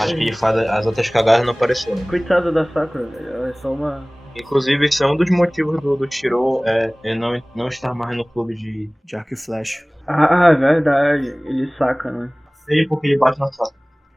Acho que ele faz as outras cagadas não apareceu. né? Coitada da Sakura, velho. É só uma. Inclusive, esse é um dos motivos do, do Shiro é, é não, não estar mais no clube de. De arco e flash. Ah, é verdade. Ele saca, né? Seja porque ele bate na sala.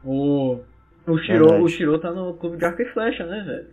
O. O Shiro, Verdade. o Shiro tá no clube de arco e flecha, né, velho?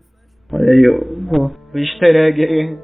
Olha aí, o, o, o easter egg aí.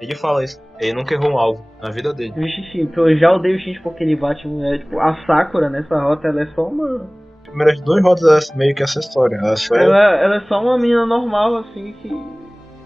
Ele fala isso. Ele nunca errou um alvo na vida dele. Vixe, então eu já odeio o Shinji porque ele bate mulher. Tipo, a Sakura nessa rota, ela é só uma. As primeiras duas rodas é meio que acessória. Ela só é Ela, ela é só uma menina normal, assim, que.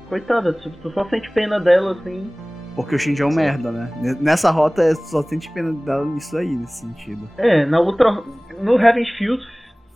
Coitada, tipo, tu só sente pena dela, assim. Porque o Shinji é um merda, né? Nessa rota é só sente pena dela nisso aí, nesse sentido. É, na outra. No Heaven's Field,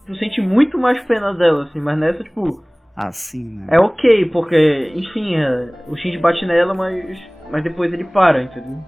tu sente muito mais pena dela, assim, mas nessa, tipo, Assim, né? é ok, porque, enfim, é, o Shinji bate nela, mas. Mas depois ele para, entendeu?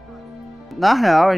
Na real,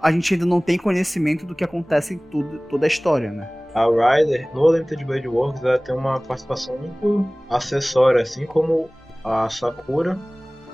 a gente ainda não tem conhecimento do que acontece em tudo, toda a história, né? A Ryder, no Limited Blade Works, ela tem uma participação muito acessória, assim como a Sakura.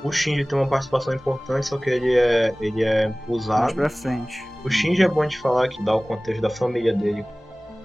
O Shinji tem uma participação importante, só que ele é, ele é Mais usado. pra frente. O Shinji é bom de falar que dá o contexto da família dele.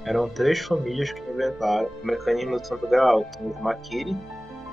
Eram três famílias que inventaram o mecanismo do Santo Graal. São os Makiri,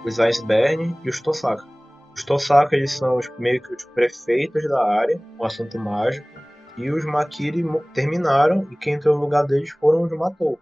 os Iceberg e os Tosaka. Os Tosaka eles são os, meio que os prefeitos da área, o assunto mágico. E os Makiri terminaram e quem entrou no lugar deles foram os Matou.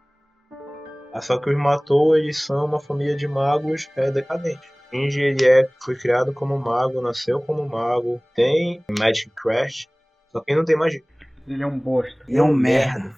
Ah, Só que os Matou eles são uma família de magos é, decadente. Shinji ele é, foi criado como mago, nasceu como mago, tem Magic Crash, só que ele não tem magia. Ele é um bosta. E é um merda.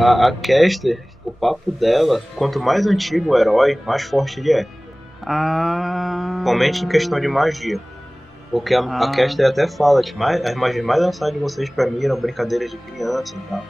A, a Caster, o papo dela, quanto mais antigo o herói, mais forte ele é. Ah. Somente em questão de magia. Porque a, a Ah. Caster até fala, tipo, mais, as magias mais lançadas de vocês pra mim eram brincadeiras de criança e tal.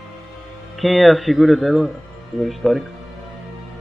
Quem é a figura dela? A figura histórica?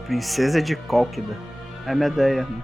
Princesa de Cólquida. É a minha ideia. Né?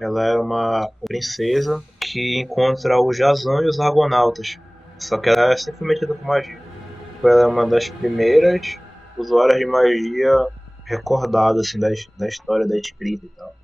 Ela é uma princesa que encontra o Jazan e os Argonautas. Só que ela é simplesmente com magia. Ela é uma das primeiras usuárias de magia recordadas assim, da, da história da escrita e tal.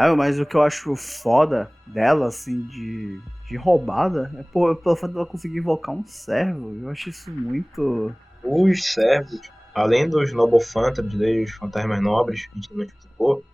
Ah, mas o que eu acho foda dela, assim, de, de roubada, é por, pelo fato dela conseguir invocar um servo. Eu acho isso muito. Os servos, além dos Noble Phantoms, os fantasmas nobres, que a gente não explicou,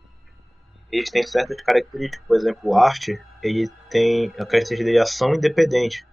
eles têm certas características. Por exemplo, o Archer, ele tem a característica de ação independente.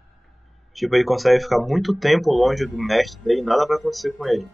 Tipo, ele consegue ficar muito tempo longe do mestre dele e nada vai acontecer com ele.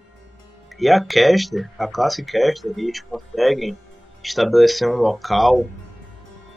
E a Caster, a classe Caster, eles conseguem estabelecer um local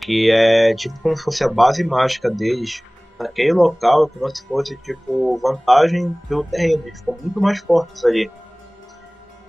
que é tipo como se fosse a base mágica deles. Naquele local é como se fosse tipo vantagem pelo terreno, eles ficam muito mais fortes ali.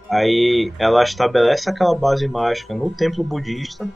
Aí ela estabelece aquela base mágica no templo budista,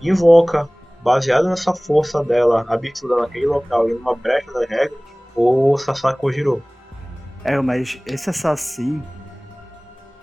invoca, baseado nessa força dela, absurda naquele local e numa brecha das regras, o Sasaki Kojiro. É, mas esse assassino.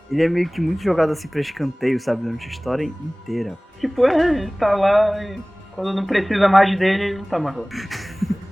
Ele é meio que muito jogado assim pra escanteio, sabe? Durante a história inteira. Tipo, é, ele tá lá e quando não precisa mais dele, ele não tá mais lá.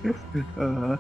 Aham.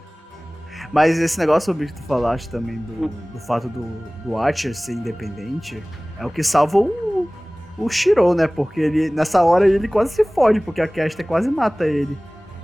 Mas esse negócio sobre que tu falaste também do, do fato do, do Archer ser independente é o que salva o, o Shiro, né? Porque ele, nessa hora ele quase se fode, porque a Caster quase mata ele.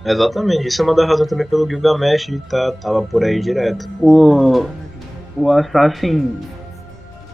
Exatamente, isso é uma das razões também pelo Gilgamesh e tá, tava por aí direto. O. O Assassin.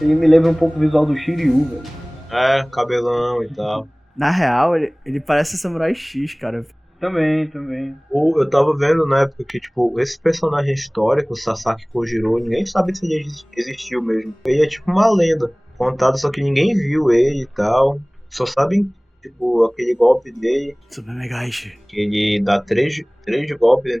Ele me lembra um pouco o visual do Shiryu, velho. É, cabelão e tal. Na real, ele, ele parece Samurai X, cara. Também, também. Ou eu tava vendo na época que, tipo, esse personagem histórico, o Sasaki Kojiro, ninguém sabe se ele exi- existiu mesmo. Ele é tipo uma lenda contada, só que ninguém viu ele e tal. Só sabem tipo, aquele golpe dele, Super Megaishi. que ele dá três, três golpes em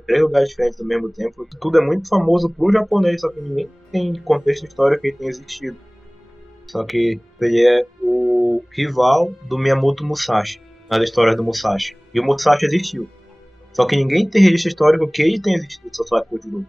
três lugares diferentes ao mesmo tempo. Tudo é muito famoso pro japonês, só que ninguém tem contexto histórico que ele tenha existido. Só que ele é o rival do Miyamoto Musashi, nas histórias do Musashi. E o Musashi existiu. Só que ninguém tem registro histórico que ele tenha existido, o Sasaki Kojiro.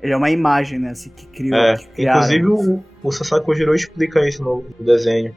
Ele é uma imagem, né? Assim, que criou. É, que criaram. inclusive o, o Sasaki Kojiro explica isso no, no desenho.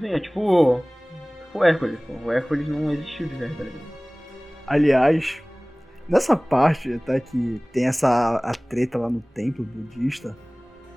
Sim, é tipo. Tipo o Hércules, pô. O Hércules não existiu de verdade. Aliás, nessa parte, tá, que tem essa a treta lá no templo budista,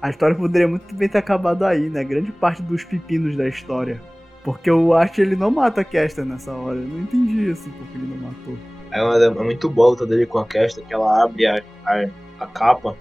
a história poderia muito bem ter acabado aí, né? Grande parte dos pepinos da história. Porque o Art ele não mata a Kester nessa hora. Eu não entendi assim porque ele não matou. É, uma- é muito boa a luta dele com a Kesta, que ela abre a, a, a capa,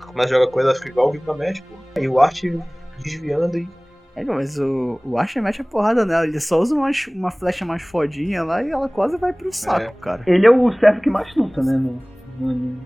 começa a jogar coisa, fica igual o Gilgamesh, pô. E o Art desviando e. É, mas o, o Archer mete a porrada nela, ele só usa uma, uma flecha mais fodinha lá e ela quase vai pro saco, É. cara. Ele é o servo que mais luta, né? No, no anime.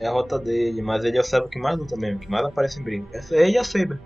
É a rota dele, mas ele é o servo que mais luta mesmo, que mais aparece em briga. Essa é ele e a Saber.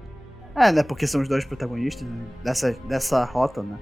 É, né? Porque são os dois protagonistas né, dessa, dessa rota, né?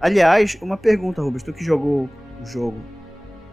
Aliás, uma pergunta, Rubens, tu que jogou o jogo.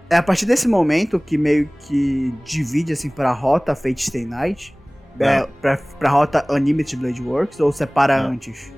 É a partir desse momento que meio que divide assim pra rota Fate Stay Night? É, pra, pra rota Unlimited Blade Works ou separa Não. antes?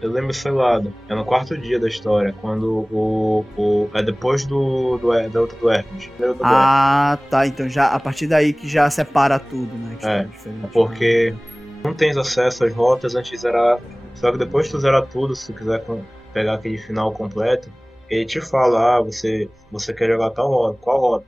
Eu lembro, sei lá, é no quarto dia da história, quando o. o é depois do, do da luta do Hermes. Ah, tá. Então já a partir daí que já separa tudo, né? Que É, tá diferente. porque não tens acesso às rotas antes de zerar. Só que depois que tu zerar tudo, se tu quiser pegar aquele final completo, ele te fala, ah, você, você quer jogar tal rota, qual rota?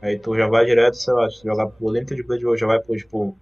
Aí tu já vai direto, sei lá, se tu jogar pro Limited Blade World, já vai pro, tipo,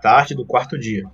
tarde do quarto dia.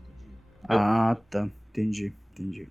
Ah, tá. Entendi, entendi.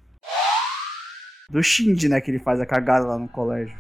Do Shinji, né? Que ele faz a cagada lá no colégio.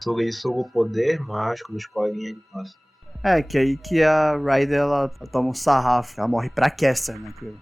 Suga ele suga o poder mágico dos coleguinhas de classe. É, que aí que a Ryder ela toma um sarrafo, ela morre pra Kester, né? que-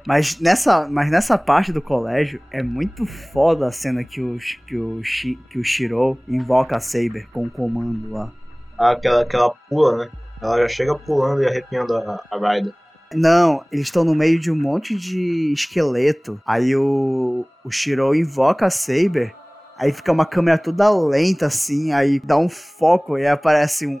Mas nessa, mas nessa parte do colégio é muito foda a cena que o, que o, que o Shiro invoca a Saber com o comando lá. Ah, aquela, aquela pula, né? Ela já chega pulando e arrepiando a, a Ryder. Não, eles estão no meio de um monte de esqueleto. Aí o, o Shiro invoca a Saber. Aí fica uma câmera toda lenta assim. Aí dá um foco e aparece um-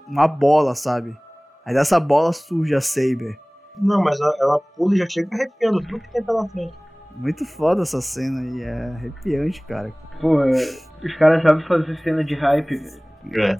uma bola, sabe? Aí dessa bola surge a Saber. Não, mas ela, ela pula e já chega arrepiando tudo que tem pela frente. Muito foda essa cena e é arrepiante, cara. Pô, é, os caras sabem fazer cena de hype, velho. É.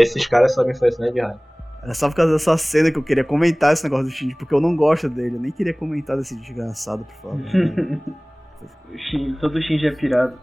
Esses caras sabem fazer cena de raiva. Era só por causa dessa cena que eu queria comentar esse negócio do Shinji, porque eu não gosto dele. Eu nem queria comentar desse desgraçado, por favor. O todo Shinji é pirado.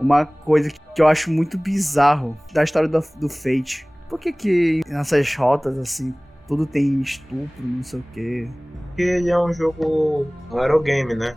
Uma coisa que eu acho muito bizarro da história do, do Fate. Por que que nessas rotas, assim, tudo tem estupro, não sei o quê? Porque ele é um jogo. um aerogame, né?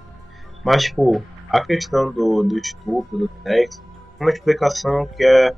Mas, tipo, a questão do, do estupro, do sexo, uma explicação que é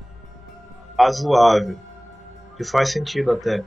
razoável. Que faz sentido até.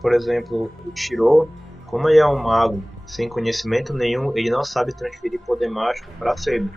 Por exemplo, o Shiro, como ele é um mago sem conhecimento nenhum, ele não sabe transferir poder mágico pra Saber.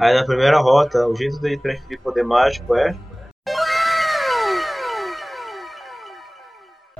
Aí na primeira rota, o jeito dele transferir poder mágico é.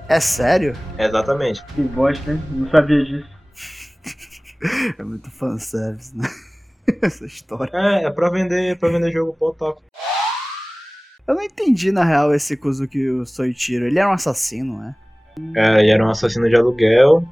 É sério? Exatamente. Que bosta, né? Não sabia disso. É muito fanservice, né? Essa história. É, é pra vender, pra vender jogo pro otaku. Eu não entendi, na real, esse Kuzuki o Soichiro. Ele era um assassino, né? É, ele era um assassino de aluguel.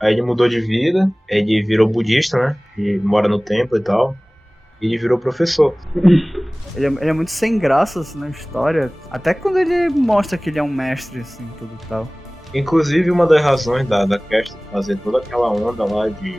Aí ele mudou de vida. Ele virou budista, né? E mora no templo e tal. E ele virou professor. Ele é, ele é muito sem graça assim, na história. Até quando ele mostra que ele é um mestre, assim, tudo e tal. Inclusive, uma das razões da, da Cast fazer toda aquela onda lá de,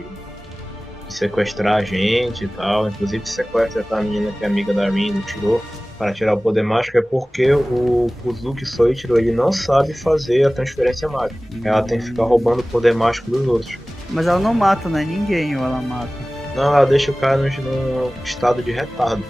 de sequestrar a gente e tal. Inclusive, sequestra a menina que é amiga da Rin, tirou para tirar o poder mágico. É porque o Kuzuki Soichiro ele não sabe fazer a transferência mágica. Ela tem que ficar roubando o poder mágico dos outros. Mas ela não mata, né? Ninguém ou ela mata. Não, ela deixa o cara no, no estado de retardo.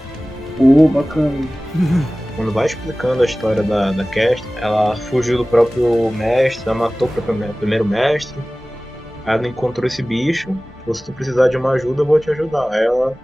Pô, bacana. Quando vai explicando a história da, da Cast, ela fugiu do próprio mestre, ela matou o próprio primeiro mestre. Aí ela encontrou esse bicho. Se tu precisar de uma ajuda, eu vou te ajudar. Aí ela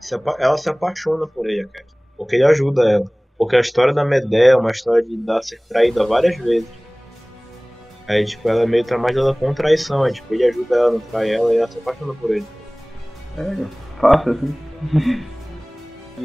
se, apa- ela se apaixona por ele, a Cast. Porque ele ajuda ela. Porque a história da Medea é uma história de dar ser traída várias vezes. Aí, tipo, ela é meio traumatizada com traição. Aí, tipo, ele ajuda ela, não trai ela e ela se apaixona por ele. É, fácil assim.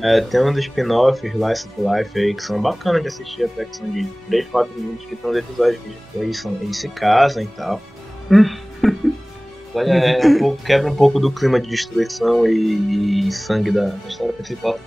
É, tem uns spin-offs, Slice of Life aí, que são bacanas de assistir até que são de 3, 4 minutos, que tem uns episódios que eles, são, eles se casam e tal. Olha, é, um pouco- quebra um pouco do clima de destruição e, e sangue da, da história principal.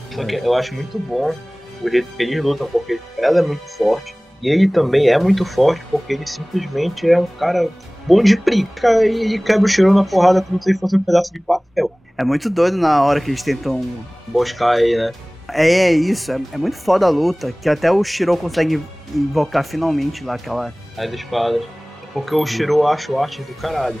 Só que eu acho muito bom o jeito que eles lutam, porque ela é muito forte. E ele também é muito forte porque ele simplesmente é um cara bom de briga e quebra o Shiro na porrada como se fosse um pedaço de papel. É muito doido na hora que eles tentam. Buscar aí, né? É, é isso, é, é muito foda a luta, que até o Shiro consegue invocar finalmente lá aquela. As espadas. Porque o Shiro acha o arte do caralho.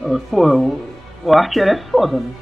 Ah, Pô, o, o Archer é foda, né?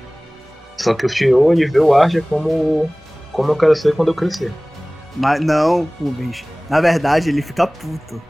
Só que o Shiro ele vê o Archer como. Como eu quero ser quando eu crescer. Mas não, Rubens. Na verdade, ele fica puto.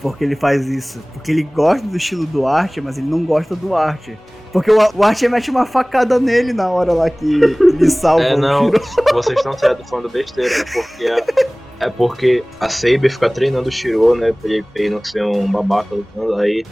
Porque ele faz isso. Porque ele gosta do estilo do Archer, mas ele não gosta do Archer. Porque o, o Archer mete uma facada nele na hora lá que ele salva É, não, vocês estão certo falando besteira, é porque a, é porque a Saber fica treinando o Shiro, né, pra ele, pra ele não ser um babaca lutando, aí,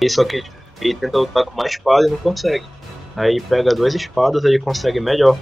e só que ele tenta lutar com uma espada e não consegue. Aí pega duas espadas, ele consegue melhor.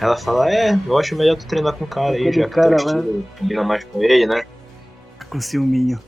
Ela fala, é, eu acho melhor tu treinar com o cara aí, já que cara estilo combina mais com ele, né. Com ciúminho.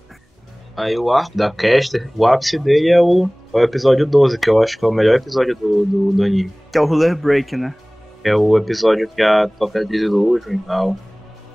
Aí o arco da Caster, o ápice dele é o, é o episódio 12, que eu acho que é o melhor episódio do, do, do anime. Que é o Ruler Break, né? É o episódio que a toca Disillusion e tal.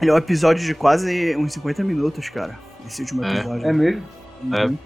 Ele é um episódio de quase uns 50 minutos, cara. Esse último É. episódio. É mesmo? Uhum.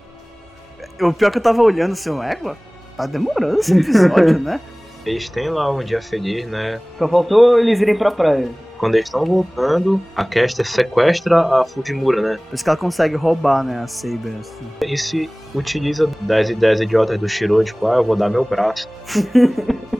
O pior que eu tava olhando assim, égua, tá demorando esse episódio, né? Eles têm lá um dia feliz, né? Só faltou eles irem pra praia. Quando eles estão voltando, a Caster sequestra a Fujimura, né? Por isso que ela consegue roubar, né, a Saber, assim. E se utiliza das ideias idiotas do Shiro, tipo, ah, eu vou dar meu braço.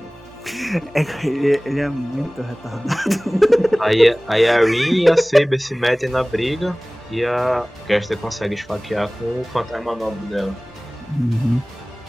É, ele, ele é muito retardado. Aí, aí a Rin e a Saber se metem na briga e a Caster consegue esfaquear com o fantasma nobre dela.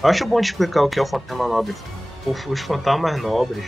Eu acho bom de explicar o que é o fantasma nobre. Os fantasmas nobres,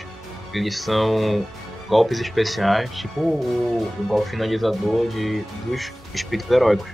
eles são golpes especiais, tipo o, o golpe finalizador de, dos espíritos heróicos.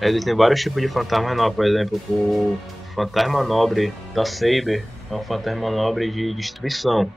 Existem vários tipos de fantasmas nobres, por exemplo, o fantasma nobre da Saber é um fantasma nobre de destruição,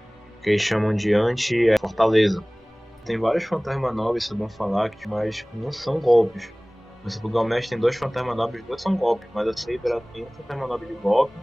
que eles chamam de anti-fortaleza. Tem vários fantasmas nobres, é bom falar, mas não são golpes. Exemplo, o Galmesh tem dois fantasmas nobres, dois são golpes, mas a Saber tem um fantasma nobre de golpe,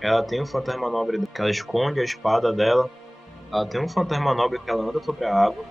ela tem um fantasma nobre que ela esconde a espada dela, ela tem um fantasma nobre que ela anda sobre a água,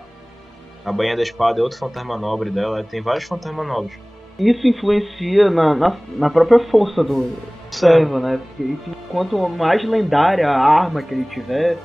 a banha da espada é outro fantasma nobre dela, ela tem vários fantasmas nobres. Isso influencia na, na, na própria força do servo, né? Porque isso, quanto mais lendária a arma que ele tiver,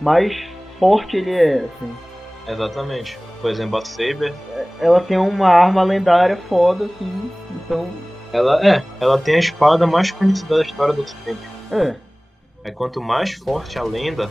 mais forte ele é, assim. Exatamente. Por exemplo, a Saber, Ela tem uma arma lendária foda, assim, então. Ela é, ela tem a espada mais conhecida da história do Ocidente. É. É quanto mais forte a lenda,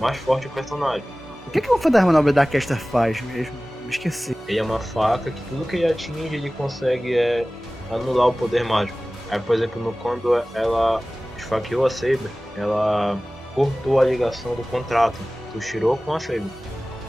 mais forte o personagem. O que, que o fantasma nobre da Caster faz mesmo? Me esqueci. Ele é uma faca que tudo que ele atinge ele consegue é, anular o poder mágico. Aí, por exemplo, no, quando ela esfaqueou a Saber, ela cortou a ligação do contrato do Shiro com a Saber.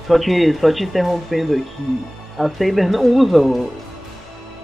Só te, só te interrompendo aqui, a Saber não usa o,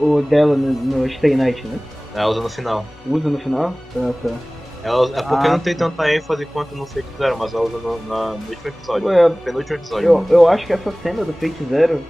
o dela no, no Stay Night, né? Ela usa no final. Usa no final? Tá, tá. Ela, é porque Ah, não tem tanta ênfase quanto no Fate Zero, mas ela usa no, na- no último episódio. Ué, No penúltimo episódio. eu, eu acho que essa cena do Fate Zero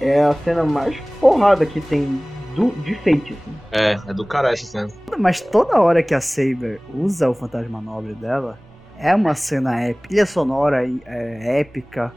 é a cena mais porrada que tem do, de Fate, assim. É, é do caralho essa cena. Mas toda hora que a Saber usa o fantasma nobre dela, é uma cena épica. Trilha sonora é épica.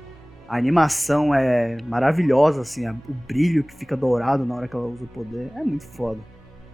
A animação é maravilhosa, assim. a- O brilho que fica dourado na hora que ela usa o poder. É muito foda.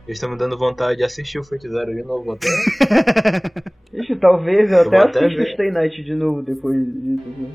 Eles estão me dando vontade de assistir o Fate Zero de novo até. Ixi, talvez eu Eu até assista o. Stay Night de novo depois disso. assim.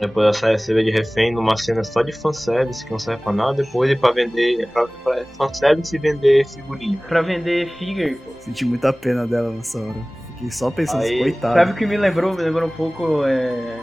Depois ela sai a cerveja de refém numa cena só de fanservice, que não serve pra nada. Depois é pra vender. É pra, pra fanservice e vender figurinha. Pra vender figure, pô. Senti muita pena dela nessa hora. Fiquei só pensando, Aí, coitado. Sabe o que me lembrou? Me lembrou um pouco é.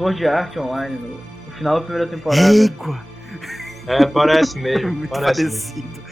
Sword Art Online, no, no final da primeira temporada. Égua! É, parece mesmo. Muito parece mesmo. parecido.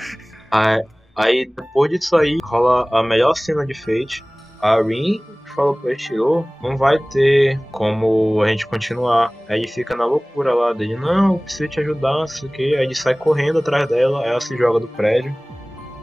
Aí, aí, depois disso aí, rola a melhor cena de Fate. A Rin falou pro Shiro, não vai ter como a gente continuar. Aí ele fica na loucura lá dele, não, eu preciso te ajudar, não sei o que. Aí ele sai correndo atrás dela, aí ela se joga do prédio.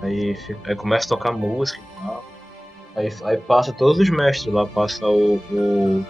Aí, fica- aí começa a tocar música e tal. Aí, aí passa todos os mestres lá, passa o. o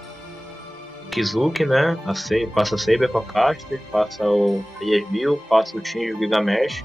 Kizuki, né? A Sei- passa a Saber com a Caster, passa o Yevil, passa o Shinji e o Gigamesh.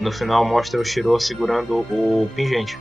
No final mostra o Shiro segurando o pingente.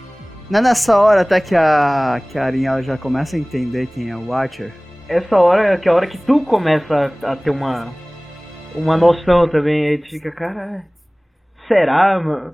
Não é nessa hora até que a, que a Arin ela já começa a entender quem é o Watcher? Essa hora é que é a hora que tu começa a, a ter uma uma noção também, aí tu fica, cara, será, mano?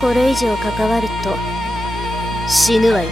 これ以上関わると死ぬわよ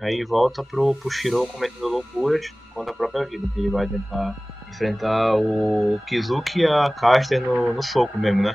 Aí volta pro, pro Shiro cometendo loucuras contra a própria vida. que Ele vai tentar enfrentar o Kizuki e a Caster no, no soco mesmo, né?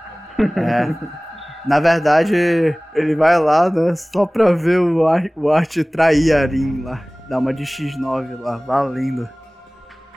É. Na verdade, ele vai lá, né? Só pra ver o, Ar o Art trair a Arin lá. Dar uma de X9 lá, valendo.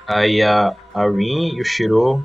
Aí a, a Rin e o Shiro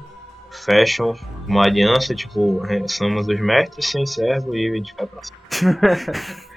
fecham uma aliança, tipo, é, somos os mestres sem servo e a gente vai pra cima.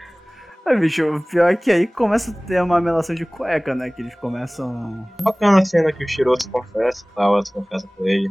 É, bicho, o pior é que aí começa a ter uma melação de cueca, né? Que eles começam. Bacana a cena que o Shiro se confessa e tal, ela se confessa com ele.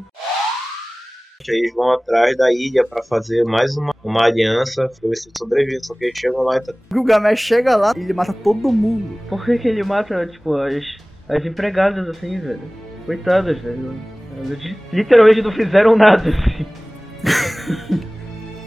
Aí eles vão atrás da ilha pra fazer mais uma, uma aliança pra ver se eles sobrevivem. Só que eles chegam lá e tá O Gilgamesh chega lá e ele mata todo mundo. Por que, que ele mata, tipo, as, as empregadas assim, velho? Coitadas, velho. Elas Literalmente não fizeram nada, assim.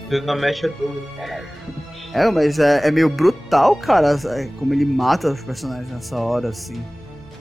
o Gilgamesh é doido. É, mas é, é meio brutal, cara, é, como ele mata os personagens nessa hora, assim.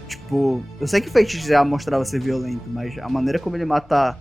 Tipo, eu sei que Fate já mostrava ser violento, mas a maneira como ele mata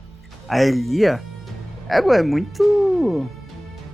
a Elia é, é muito.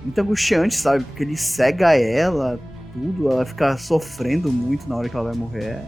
muito angustiante, sabe? Porque ele cega ela, tudo, ela fica sofrendo muito na hora que ela vai morrer.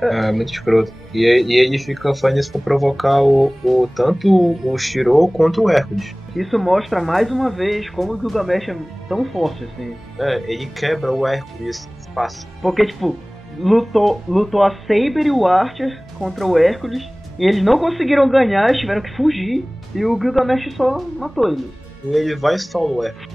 É, muito escroto. E, e ele fica fazendo isso pra provocar o, o, tanto o Shiro quanto o Hércules. Isso mostra mais uma vez como o Gilgamesh é tão forte, assim. É, ele quebra o Hércules fácil. Porque, tipo, lutou, lutou a Saber e o Archer contra o Hércules. E eles não conseguiram ganhar, eles tiveram que fugir. E o Gilgamesh só matou eles. E ele vai solo o Hércules.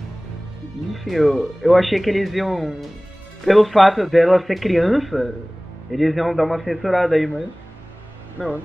Enfim, eu, eu achei que eles iam. Pelo fato dela ser criança, eles iam dar uma censurada aí, mas. Não,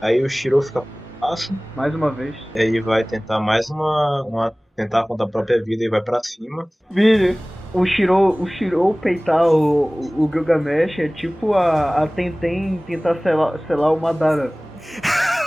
Aí o Shiro fica passo. mais uma vez. Ele vai tentar mais uma, uma. tentar contra a própria vida e vai pra cima. Vire, o Shiro, o Shiro peitar o, o, o Gilgamesh é tipo a, a Tenten tentar selar, selar o Madara.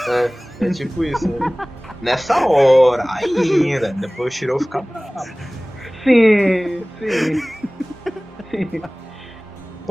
É, é tipo isso, né? Nessa hora, ainda. Depois o Shiro fica bravo. Sim, sim. sim.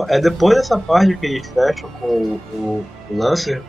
É depois dessa parte que eles fecham com o, o, o Lancer?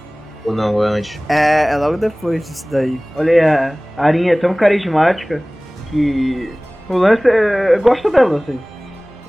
Ou não, é antes? É, é logo depois disso daí. Olha aí, a Arin é tão carismática que o lance é, gosta dela, assim.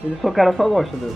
Ele só o cara só gosta dela.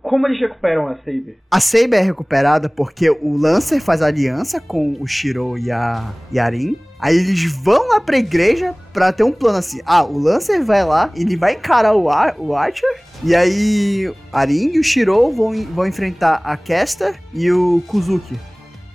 Como eles recuperam a Saber? A Saber é recuperada porque o Lancer faz aliança com o Shiro e a Yarin. Aí eles vão lá pra igreja pra ter um plano assim. Ah, o Lancer vai lá, ele vai encarar o, Ar o Archer. E aí Arin e o Shiro vão, vão enfrentar a Caster e o Kuzuki.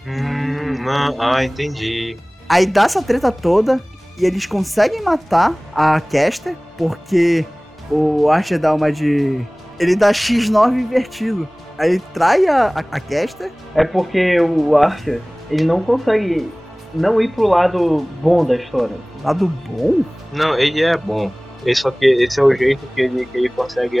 Hum, não, ah, entendi. Aí dá essa treta toda e eles conseguem matar a Caster porque o Archer dá uma de. Ele dá X9 invertido. Aí ele trai a, a, a Caster. É porque o Archer, ele não consegue não ir pro lado bom da história. Lado bom? Não, ele é bom. Esse, só que esse é o jeito que ele, que ele consegue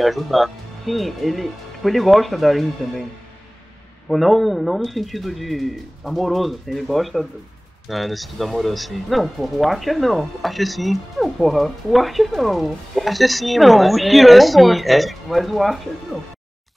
ajudar. Sim, ele, tipo, ele gosta da Arin também. Tipo, não, não no sentido de amoroso, assim, ele gosta. do- Ah, no sentido amoroso, sim. Não, porra, o Archer não. Eu acho sim. Não, porra, o Archer não. Eu acho sim, Não, mano. o É- Shiro é, sim, gosta, é. mas o Archer não.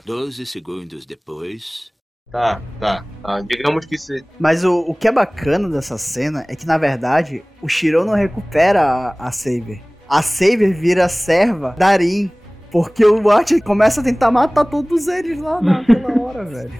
Doze segundos depois. Tá, tá, tá. Digamos que se. Mas o, o que é bacana dessa cena é que, na verdade, o Shiro não recupera a, a Saber. A Saber vira serva da Arin. Porque o Archer começa a tentar matar todos eles lá naquela hora, velho.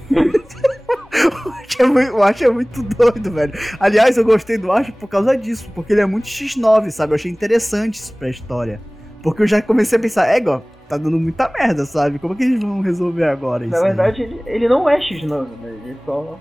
o, Archer é é muito doido, velho. Aliás, eu gostei do Archer por causa disso. Porque ele é muito X9, sabe? Eu achei interessante isso pra história. Porque eu já comecei a pensar, é, ó, tá dando muita merda, sabe? Como é que eles vão resolver agora isso? Na aí? verdade, ele, ele não é X9, né? Ele só.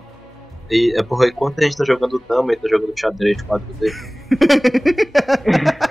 e- É porque enquanto a gente tá jogando dama, ele tá jogando xadrez 4D.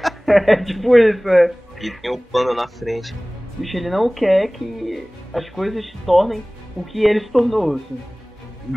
é tipo isso, é. E tem o plano na frente. Bicho, ele não quer que as coisas se tornem o que ele se tornou, assim.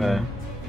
É.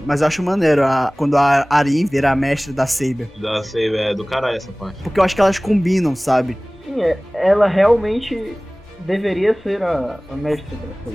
Mas eu acho maneiro a- quando a Arin vira a mestre da Saber. Da save é do caralho essa parte. Porque eu acho que elas combinam, sabe? Sim, é, ela realmente deveria ser a, a mestre da.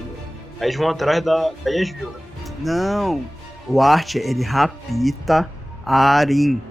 Aí eles vão atrás da, da Yasville, né? Não. O Art, ele rapita a Arin.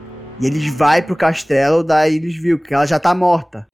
E eles vai pro castelo da Elisville, porque ela já tá morta.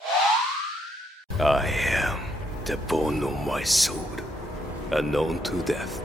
I am the bone of my sword, unknown to death,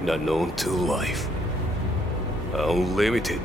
unknown to life. Unlimited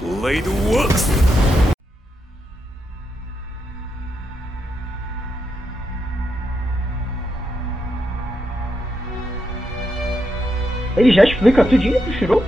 blade works! Ele já explica tudinho pro Shiro?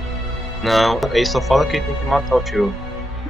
Não, aí só fala que ele tem que matar o Shiro.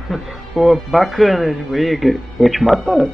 Pô, bacana, tipo, "Ei, cara, vou te matar.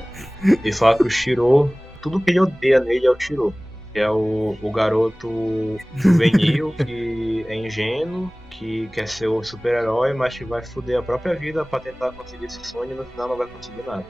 Ele fala que o Shiro, tudo que ele odeia nele é o Shiro. Que é o, o garoto juvenil que é ingênuo, que quer ser o super-herói, mas que vai foder a própria vida pra tentar conseguir esse sonho e no final não vai conseguir nada.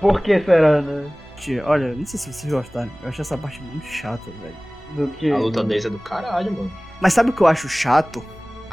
Por que será, né? Tia, Olha, não sei se vocês gostaram. Eu acho essa parte muito chata, velho. Do que. A luta deles é do caralho, mano. Mas sabe o que eu acho chato?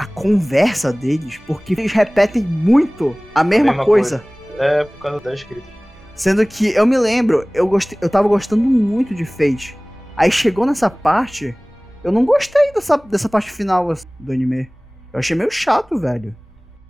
A conversa deles, porque eles repetem muito a mesma, Mesma coisa. É por causa da escrita. Sendo que eu me lembro, eu gostei, eu tava gostando muito de Fate. Aí chegou nessa parte, eu não gostei dessa, dessa parte final assim, do anime. Eu achei meio chato, velho.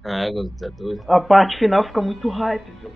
Ah, é doido. A parte final fica muito hype, velho.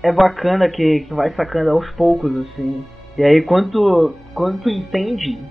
É bacana que, que vai sacando aos poucos, assim. E aí quando tu, quando tu entende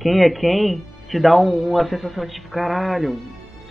quem é quem, te dá um- uma sensação de tipo, caralho,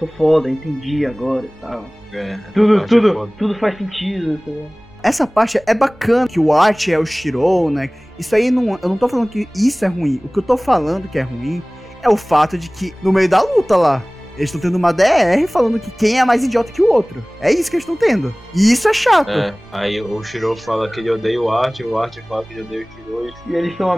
sou foda, entendi agora e tal. É, Tudo, acho tudo, foda. tudo faz sentido, sabe? Essa parte é bacana, que o Art é o Shiro, né? Isso aí não. Eu não tô falando que isso é ruim. O que eu tô falando que é ruim é o fato de que, no meio da luta lá, eles estão tendo uma DR falando que quem é mais idiota que o outro. É isso que eles estão tendo. E isso é chato. É, aí o Shiro fala que ele odeia o Art, o Art fala que ele odeia o Shiro e E eles são a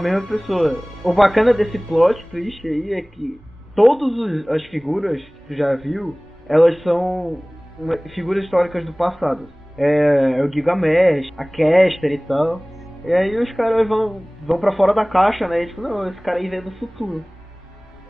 mesma pessoa. O bacana desse plot twist aí é que todas as figuras que tu já viu, elas são figuras históricas do passado. É, o Gigamesh, a Caster e tal. E aí os caras vão, vão pra fora da caixa, né? E tipo, não, esse cara aí veio do futuro.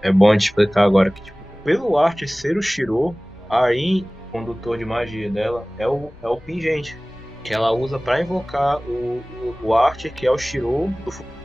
É bom te explicar agora que, tipo, pelo Art ser o Shiro, a Arin, condutor de magia dela, é o, é o pingente. Que ela usa pra invocar o, o, o Art, que é o Shiro do futuro,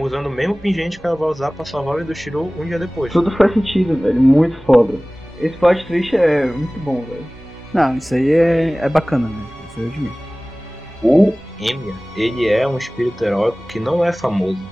usando o mesmo pingente que ela vai usar pra salvar a vida do Shiro um dia depois. Tudo faz sentido, velho. Muito foda. Esse plot twist é muito bom, velho. Não, isso aí é, é bacana, né? Isso eu admito. O Emiya, ele é um espírito heróico que não é famoso.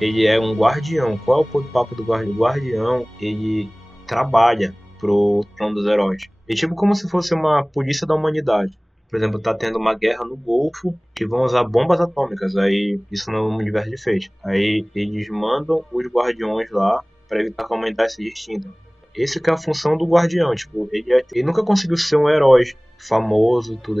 Ele é um guardião. Qual é o papo do guardião? O guardião, ele trabalha pro trono dos heróis. É tipo como se fosse uma polícia da humanidade. Por exemplo, tá tendo uma guerra no Golfo que vão usar bombas atômicas. Aí, isso no universo de Fate. Aí, eles mandam os guardiões lá para evitar que a humanidade se extinta. Esse que é a função do guardião, tipo, ele, é- ele nunca conseguiu ser um herói famoso, tudo,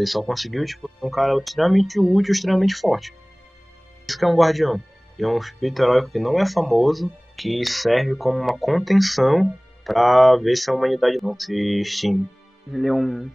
ele só conseguiu, tipo, um cara extremamente útil, extremamente forte. Isso que é um guardião. É um espírito heróico que não é famoso, que serve como uma contenção pra ver se a humanidade não se extingue. Ele é um.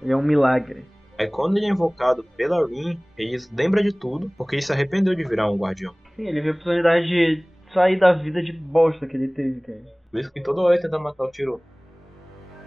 Ele é um milagre. Aí quando ele é invocado pela Rin, ele lembra de tudo, porque ele se arrependeu de virar um guardião. Sim, ele viu a oportunidade de sair da vida de bosta que ele teve, cara. Por isso que toda hora ele tenta matar o Tiro.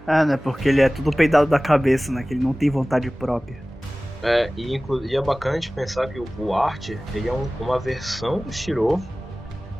Ah, né? Porque ele é tudo peidado da cabeça, né? Que ele não tem vontade própria. É, e, e é bacana de pensar que o, o Art, ele é um- uma versão do Shiro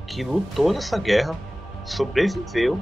que lutou nessa guerra, sobreviveu,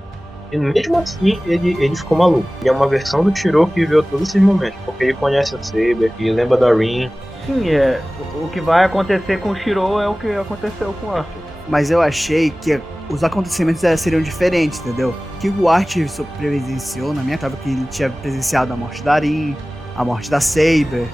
e mesmo assim ele, ele ficou maluco. Ele é uma versão do Shiro que viveu todos esses momentos, porque ele conhece a Saber, ele lembra da Rin. Sim, é. O, o que vai acontecer com o Shiro é o que aconteceu com o Arthur. Mas eu achei que os acontecimentos seriam diferentes, entendeu? Que o Art so- presenciou na minha casa que ele tinha presenciado a morte da Arin, a morte da Saber.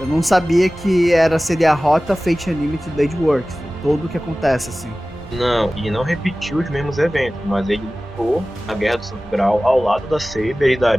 Eu não sabia que era seria a rota Fate Unlimited Blade Works. Todo o que acontece, assim. Não, ele não repetiu os mesmos eventos, mas ele lutou na Guerra do Santo Grau ao lado da Saber e da.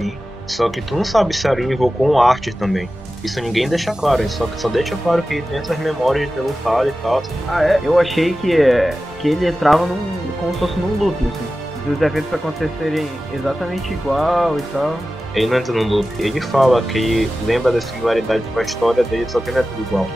Só que tu não sabe se a invocou um Art também. Isso ninguém deixa claro, só, só deixa claro que ele tem essas memórias de ter lutado e tal. Ah, é? Eu achei que, é, que ele entrava num, como se fosse num loop, assim. Dos eventos acontecerem exatamente igual e tal. Ele não entra no loop. Ele fala que lembra da similaridade com a história dele, só que não é tudo igual.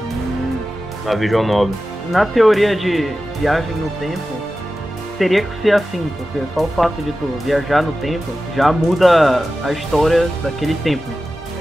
Na Vision 9. Na teoria de viagem no tempo, teria que ser assim, porque só o fato de tu viajar no tempo já muda a história daquele tempo.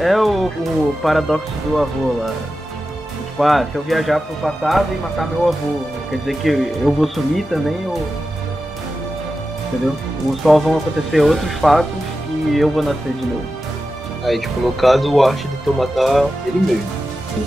É o, o paradoxo do avô lá. Tipo, ah, se eu viajar pro passado e matar meu avô, quer dizer que eu vou sumir também ou, entendeu? Ou só vão acontecer outros fatos e eu vou nascer de novo. Aí, tipo, no caso, o Art tentou matar ele mesmo.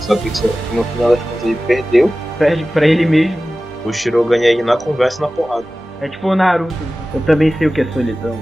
Só que no final das contas ele perdeu. Perde pra ele mesmo. O Shiro ganha ele na conversa e na porrada. É tipo o Naruto. Eu também sei o que é solidão.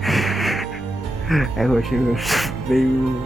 É, eu achei meio.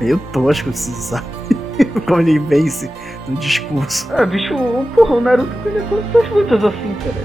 meio tosco, assim, sabe? Como ele vence no discurso. Ah, bicho, o- porra, o Naruto ganha todas as lutas assim, cara.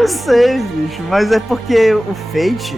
Eu sei, bicho, mas é porque o Fate.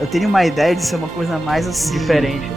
Eu tenho uma ideia de ser uma coisa mais assim. Diferente.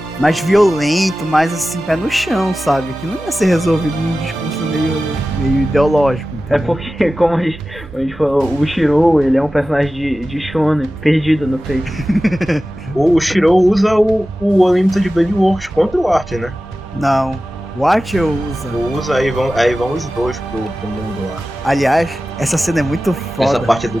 Mais violento, mais assim, pé no chão, sabe? Que não ia ser resolvido num discurso meio, meio ideológico. É entendeu? porque, como a gente, como a gente falou, o Shiro, ele é um personagem de, de Shonen, perdido no Fate. O Shiro usa o, o Unlimited Blade Works contra o Art, né? Não. O Art eu usa. Usa, aí vão, aí vão os dois pro, pro mundo lá. Aliás, essa cena é muito foda. Essa parte é do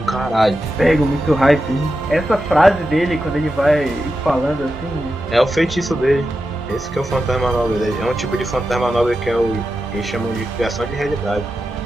caralho. Pega muito hype. Essa frase dele, quando ele vai falando assim, É o feitiço dele. Esse que é o fantasma nobre dele. É um tipo de fantasma nobre que é o. que eles chamam de criação de realidade.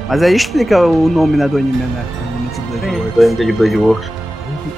Mas aí explica o nome né, do anime, né? O nome do Sim. World. Do Unlimited Blade Works.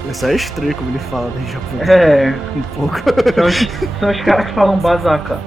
É só estranho como ele fala né, em japonês. é, Um pouco. são os, são os caras que falam bazaka.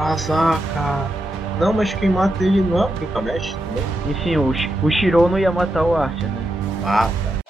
Asaka. Não, mas quem mata ele não é o Gilgamesh, né? Enfim, o, o Shiro não ia matar o Archer, né? Mata.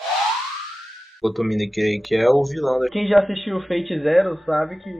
Kotomini, que, que é o vilão da. Quem já assistiu o Fate Zero sabe que,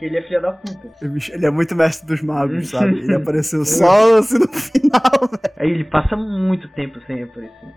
que ele é filha da puta. Ele é muito mestre dos magos, sabe? Ele apareceu só assim no final. Aí ele passa muito tempo sem aparecer.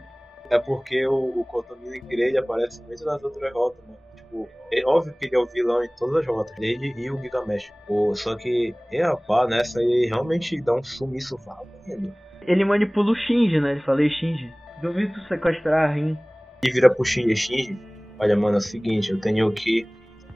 É porque o, o Kotomini Grade aparece muito nas outras rotas, né? Tipo, é óbvio que ele é o vilão em todas as rotas, ele e o Gilgamesh. Pô, só que, é rapaz, nessa ele realmente dá um sumiço valendo. Ele manipula o Shinji, né? Ele fala, Shinji, duvido tu sequestrar a Rin. E vira pro Shinji, Shinji, olha mano, é o seguinte, eu tenho aqui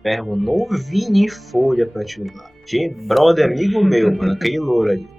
ferro novinho em folha pra te usar. Gente, brother, amigo meu, mano, aquele louro ali.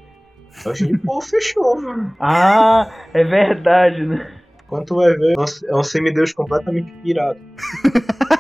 Então o Shinji, pô, fechou, mano. Ah, é verdade, né? Quando tu vai ver, é um- é um semideus completamente pirado.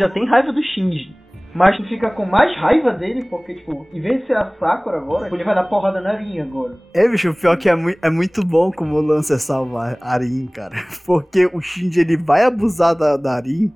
Já tem raiva do Shinji. Mas tu fica com mais raiva dele, porque, tipo, em vez de ser a Sakura agora, ele vai dar porrada na Rin agora. É, bicho, o pior que é, mui- é muito bom como o Lancer salva a Arin, cara. Porque o Shinji, ele vai abusar da, da Arin,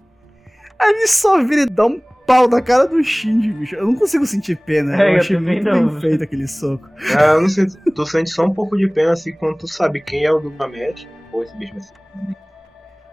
aí ele só vira e dá um pau na cara do Shinji, bicho. Eu não consigo sentir pena. É, eu eu achei também muito não. bem feito aquele soco. Ah, eu não sei, tu sente só um pouco de pena assim quando tu sabe quem é o Gilgamesh. Pô, esse bicho vai ser.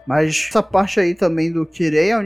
Mas essa parte aí também do Kirei, é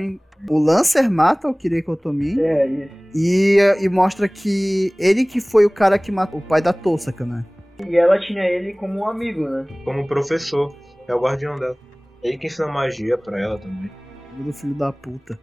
o- Lancer mata o Kirei Kotomi É, isso. e, e mostra que ele que foi o cara que matou o pai da Tosaka, né? E ela tinha ele como um amigo, né? Como professor, é o guardião dela. Ele que ensina magia pra ela também. Do filho da puta.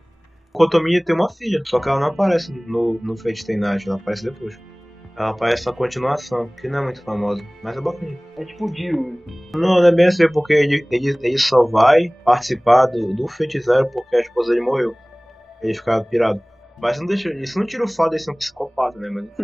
Kotomi tem uma filha, só que ela não aparece no, no Fate Night, ela aparece depois. Ela aparece na continuação, que não é muito famosa, mas é bacana. É tipo o Dio. Não, não é bem assim, porque ele, ele, ele só vai participar do, do Fate Zero porque a esposa dele morreu. Ele ficava pirado. Mas não deixa, isso não tira o fato de ser um psicopata, né, mano?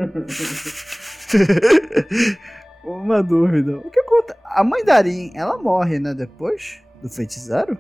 Uma dúvida. O que acontece? A mãe da Arin, ela morre, né, depois do Fate Zero?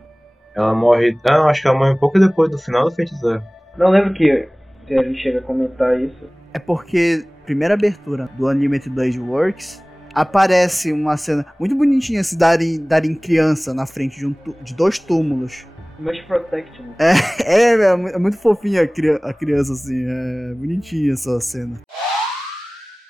Ela morre. Ah, não, acho que ela morre um pouco depois do final do Fate Zero. Não lembro que que a gente chega a comentar isso. É porque, primeira abertura do Unlimited Blade Works, aparece uma cena muito bonitinha, se darem, darem criança na frente de, um de dois túmulos. Mas Protect, né? É, é, mu- é muito fofinha a, cri- a criança, assim, é bonitinha essa cena.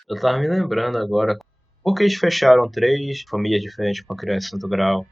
Eu tava me lembrando agora. Porque eles fecharam três famílias diferentes pra criar esse Santo Grau.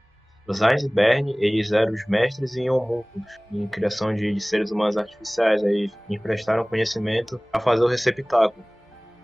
Os Heinz e Berne, eles eram os mestres em homúnculos, em criação de, de seres humanos artificiais. Aí emprestaram conhecimento a fazer o receptáculo.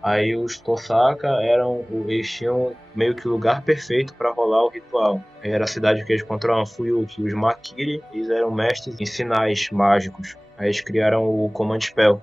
Aí os Tosaka eram, eles tinham meio que o lugar perfeito para rolar o ritual. Aí era a cidade que eles controlavam, Fuyuki. Os Makiri, eles eram mestres em sinais mágicos. Aí eles criaram o Command Spell.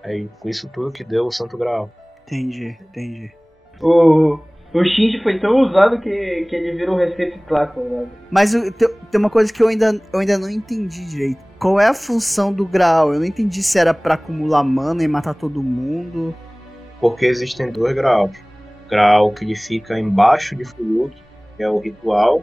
Aí com isso tudo que deu o Santo Graal. Entendi, entendi. O, o Shinji foi tão usado que, que ele virou receptáculo, né? Mas tem, tem uma coisa que eu ainda, eu ainda não entendi direito. Qual é a função do Graal? Eu não entendi se era pra acumular mana e matar todo mundo. Porque existem dois graus. Grau que ele fica embaixo de Fuyuki, que é o ritual.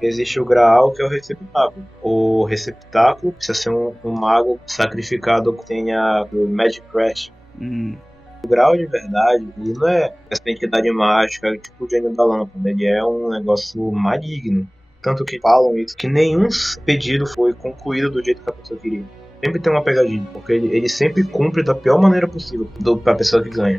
Existe o grau que é o receptáculo. O receptáculo precisa ser um, um mago sacrificado que tenha o Magic Crash. Hum, O grau de verdade, ele não é essa entidade mágica tipo o gênio da lâmpada, ele é um negócio maligno. tanto que falam isso, que nenhum pedido foi concluído do jeito que a pessoa queria. Sempre tem uma pegadinha, porque ele, ele sempre cumpre da pior maneira possível do, pra pessoa que ganha.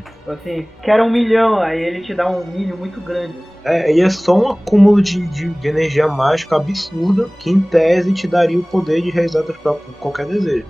Tipo Assim, quero um milhão, aí ele te dá um milho muito grande. É, e é só um acúmulo de, de, de energia mágica absurda que, em tese, te daria o poder de realizar teus próprios- qualquer desejo.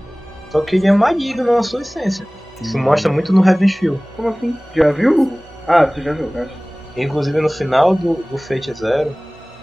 Só que ele é maligno na sua essência. Isso mostra muito no Heaven's Feel. Como assim? Já viu? Ah, tu já viu, acho. Inclusive no final do, do Fate Zero,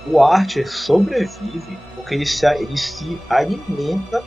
o Archer sobrevive porque ele se, ele se alimenta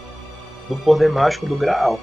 do poder mágico do Graal.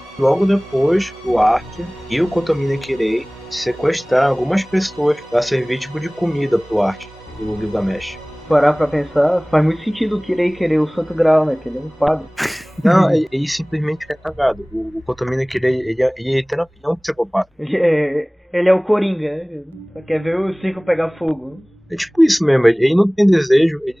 Logo depois, o Archer e o Kotomine Kirei sequestraram algumas pessoas para servir tipo de comida pro Archer, do Gilgamesh. Parar pra pensar, faz muito sentido o Kirei querer o Santo Grau, né? Que ele é um padre. Não, ele, ele simplesmente é cagado. O, o Kotomine Kirei, ele, é- ele, é literalmente é um psicopata. Ele é, ele é o Coringa, né? Só quer ver o circo pegar fogo. É tipo isso mesmo, ele, ele não tem desejo, ele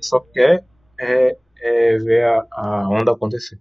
só quer é, é, ver a, a onda acontecer.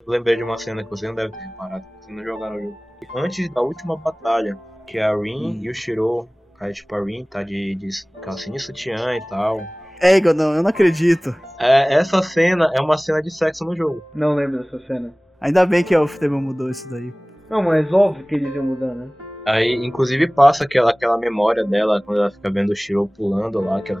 Eu lembrei de uma cena que você não deve ter reparado, porque vocês não jogaram o jogo. Antes da última batalha, que a Rin Hum. e o Shiro, aí tipo a Rin tá de, de calcinha e sutiã e tal. É, Igor, não, eu não acredito. É, essa cena é uma cena de sexo no jogo. Não lembro dessa cena. Ainda bem que o futebol mudou isso daí. Não, mas óbvio que eles iam mudar, né? Aí, inclusive, passa aquela, aquela memória dela quando ela fica vendo o Shiro pulando lá, que ela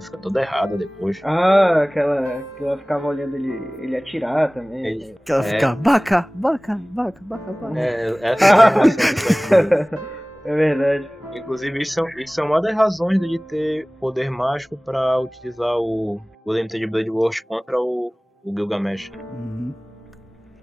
fica toda errada depois. Ah, aquela que ela ficava olhando ele, ele atirar também. Ele- Que ela É. fica baca, baca, baca, baca, baca. É, essa é. É verdade. Inclusive, isso é, isso é uma das razões dele ter poder mágico pra utilizar o, o Limited Blade Wars contra o, o Gilgamesh. Uhum.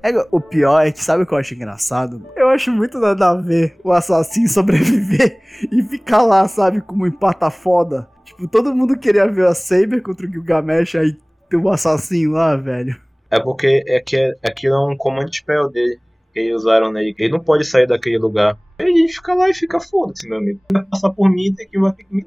É, o pior é que sabe o que eu acho engraçado? Eu acho muito nada a ver o assassino sobreviver e ficar lá, sabe, como um empata foda. Tipo, todo mundo queria ver a Saber contra o Gilgamesh, aí tem o assassino lá, velho. É porque é que aquilo é um command spell dele, que eles usaram nele. Ele não pode sair daquele lugar. Ele fica lá e fica foda-se, meu amigo. Vai passar por mim tem que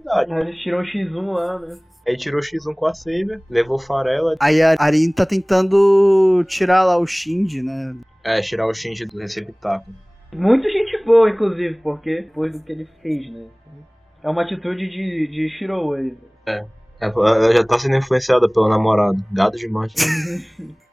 dar. Aí eles tiram o X1 lá, né? Aí tirou X1 com a Saber, levou Farela. Aí a Arin tá tentando tirar lá o Shinji, né? É, tirar o Shinji do receptáculo. Muito gente boa, inclusive, porque depois do que ele fez, né? É uma atitude de, de Shiro aí. É, ela já tá sendo influenciada pelo namorado. Gado demais.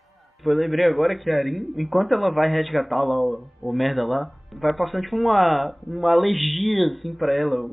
Eu lembrei agora que a Arin, enquanto ela vai resgatar lá o, o merda lá, vai passando tipo uma, uma alergia assim pra ela,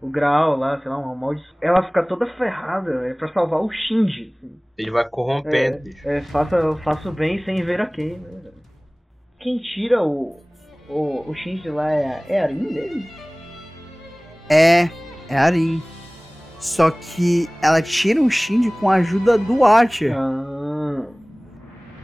o, grau lá, sei lá, uma maldição. Ela fica toda ferrada, é pra salvar o Shinji. assim. Ele vai corrompendo, bicho. É, faça, faça o bem sem ver a quem, né? Quem tira o, o, o Shinji lá é, a- é a Arin dele? É, é a Arin. Só que ela tira o Shinji com a ajuda do Archer. Ah,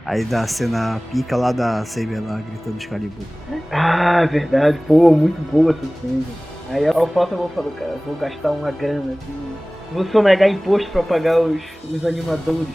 Aí dá a cena pica lá da Saber lá gritando Excalibur. ah verdade, pô, muito boa essa cena. Aí ao falta eu vou falar, cara, vou gastar uma grana aqui. Vou sonegar imposto pra pagar os, os animadores.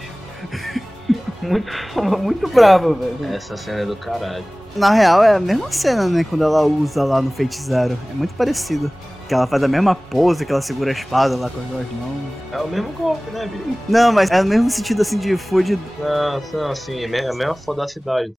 muito, muito bravo, velho. Essa cena é do caralho. Na real é a mesma cena, né? Quando ela usa lá no Zero. É muito parecido. Que ela faz a mesma pose, que ela segura a espada lá com as duas mãos. É o mesmo golpe, né, bicho? Não, mas é no mesmo sentido assim de food. Não, não, assim, é é a mesma fodacidade.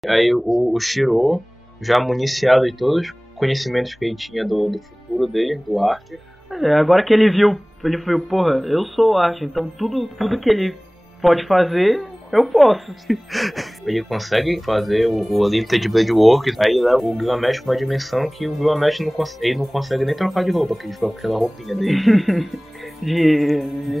Aí o, o Shiro, já municiado de todos os conhecimentos que ele tinha do, do futuro dele, do Archer, É, agora que ele viu, ele viu, porra, eu sou o Arte, então tudo, tudo que ele pode fazer, eu posso. ele consegue fazer o, o Limited Blade Works, aí leva o Gilgamesh pra uma dimensão que o Gilgamesh não, cons- ele não consegue nem trocar de roupa, que ele fica com aquela roupinha dele, De.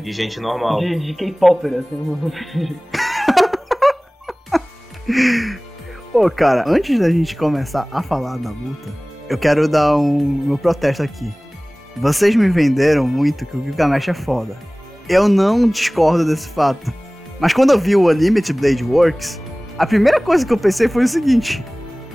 de gente normal. De, de K-Popper, assim. Pô, cara, antes da gente começar a falar da luta, eu quero dar um meu protesto aqui. Vocês me venderam muito que o Gilgamesh é foda. Eu não discordo desse fato. Mas quando eu vi o Unlimited Blade Works, a primeira coisa que eu pensei foi o seguinte: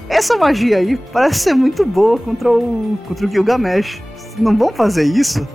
essa magia aí parece ser muito boa contra o contra o Gilgamesh. Não vão fazer isso?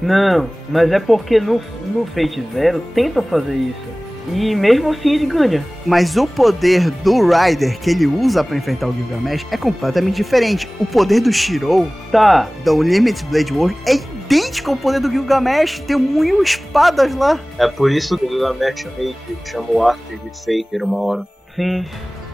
Não, mas é porque no, no Fate Zero tentam fazer isso. E mesmo assim ele ganha. Mas o poder do Rider que ele usa pra enfrentar o Gilgamesh é completamente diferente. O poder do Shirou Tá, da Unlimited Blade Works é idêntico ao poder do Gilgamesh. Tem mil espadas lá. É por isso que o Gilgamesh meio que chama o Archer de Faker uma hora. sim.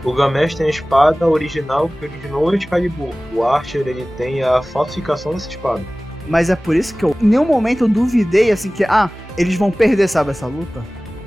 O Gilgamesh tem a espada original que originou o Excalibur. O Archer ele tem a falsificação dessa espada. Mas é por isso que eu, em nenhum momento eu duvidei assim que, ah, eles vão perder, sabe, essa luta?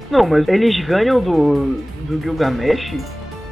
Não, mas eles ganham do, do Gilgamesh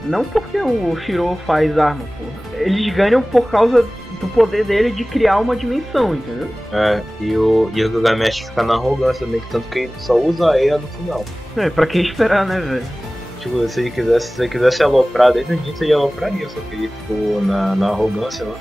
não porque o Shiro faz arma, porra. Eles ganham por causa do poder dele de criar uma dimensão, entendeu? É, e o, e o Gilgamesh fica na arrogância também, que tanto que ele só usa a Eia no final. É, pra que esperar, né, velho? Tipo, se ele quisesse, se ele quisesse aloprar desde o início, ele alopraria, só que ele ficou na, na arrogância lá.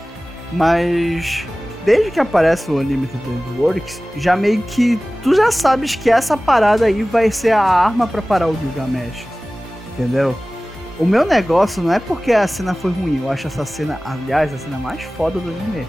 Mas desde que aparece o Unlimited Works, já meio que tu já sabes que essa parada aí vai ser a arma pra parar o Gilgamesh. Entendeu? O meu negócio não é porque a cena foi ruim, eu acho essa cena, aliás, a cena mais foda do anime.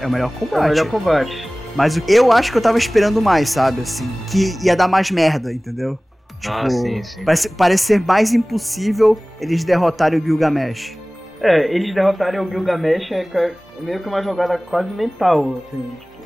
É o melhor É combate. o melhor combate. Mas o- eu acho que eu tava esperando mais, sabe, assim, que ia dar mais merda, entendeu? Tipo, Ah, sim, sim. Parece, parece ser mais impossível eles derrotarem o Gilgamesh. É, eles derrotarem o Gilgamesh é meio que uma jogada quase mental, assim, tipo.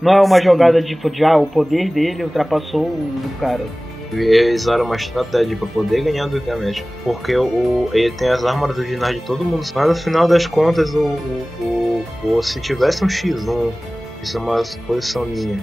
Não é uma Sim. jogada tipo de ah, o poder dele ultrapassou o do cara. Eles usaram uma estratégia pra poder ganhar do Gilgamesh. Porque o, ele tem as armas originais de todo mundo. Mas no final das contas, o, o, o- se tivesse um X1, isso é uma suposição minha.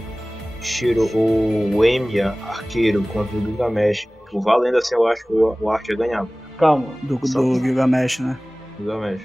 Shiro, o Emiya, arqueiro, contra o Gilgamesh. O valendo assim, eu acho que o, o ia ganhar. Calma. Do, Só- do Gilgamesh, né? Gilgamesh.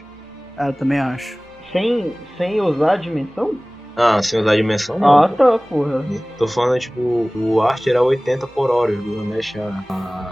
É, eu também acho. Sem, sem usar a dimensão? Ah, sem usar a dimensão não. Ah, tá, porra. Tô falando, tipo, o Art era 80 por hora, o Gilgamesh a,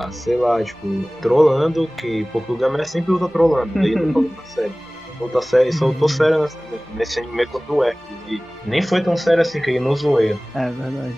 a, sei lá, tipo, trolando, que, porque o Gilgamesh sempre luta trolando, daí não luta sério. Luta sério, só lutou sério nesse, nesse anime contra o Echo. E nem foi tão sério assim, que ele não zoeia. É verdade.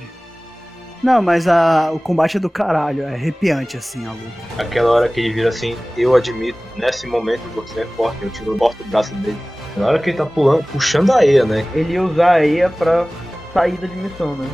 Não, mas a, o combate é do caralho, é arrepiante assim a luta. Aquela hora que ele vira assim, eu admito, nesse momento você é forte, eu tiro o braço dele. Na hora que ele tá pulando, puxando a Eia, né? Ele ia usar a EA pra sair da dimensão, né?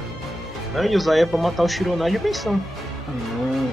Não, ele usa a Eia pra matar o Shiro na dimensão. Ah, não.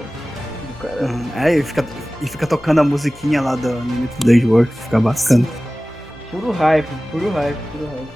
Do cara. Uhum. É, e fica, e fica tocando a musiquinha lá do Unlimited Days Work, fica bacana. Puro hype, puro hype, puro hype.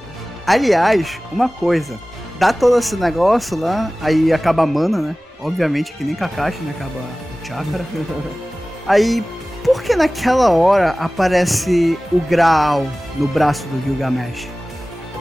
Aliás, uma coisa, dá todo esse negócio lá, aí acaba a mana, né? Obviamente que nem Kakashi, né? Acaba o chakra. Aí, por que naquela hora aparece o Graal no braço do Gilgamesh?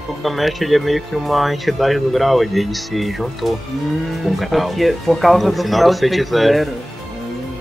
O Gilgamesh ele é meio que uma entidade do grau, ele, ele se juntou. Hum, Com grau. porque, por causa No do final final do. Zero. Hum.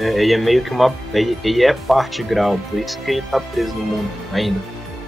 É, ele é meio que uma. Ele, ele é parte grau, por isso que ele tá preso no mundo ainda.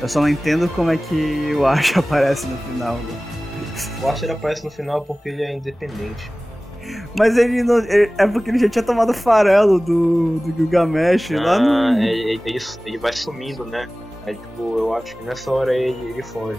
Eu só não entendo como é que o Ash aparece no final. né? O Archer aparece no final porque ele é independente. Mas ele não. ele- é porque ele já tinha tomado farelo do, do Gilgamesh lá Ah, no. ele, ele, ele vai sumindo, né? Aí, tipo, eu acho que nessa hora ele, ele foge.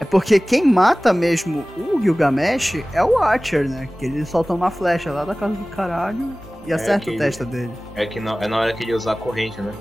É porque quem mata mesmo o Gilgamesh é o Archer, né? Que ele solta uma flecha lá da casa do caralho e acerta que a ele- testa dele. É que na, é na hora que ele usar a corrente, né?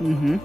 Uhum.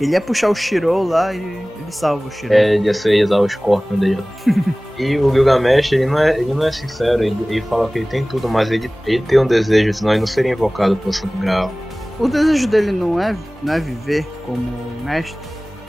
Ele ia puxar o Shiro lá e ele salva o Shiro. É, ele ia ser usar o Scorpion dele. e o Gilgamesh, ele não é, ele não é sincero, ele, ele fala que ele tem tudo, mas ele, ele tem um desejo, senão ele não seria invocado pelo Santo Graal. O desejo dele não é, não é viver como mestre.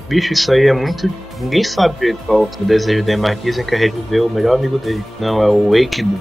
Bicho, isso aí é muito. Ninguém sabe qual é o desejo dele, mas dizem que é reviver o melhor amigo dele. Não, é o Aikido.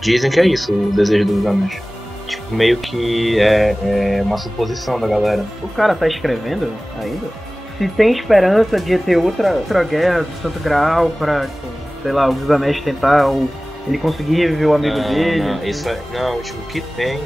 Dizem que é isso, o desejo do Gilgamesh. Tipo, meio que é, é uma suposição da galera. O cara tá escrevendo ainda? Se tem esperança de ter outra, outra guerra do Santo Graal pra, tipo, sei lá, o Gilgamesh tentar ou ele conseguir reviver o amigo não, dele. Não, isso é, não, tipo, o que tem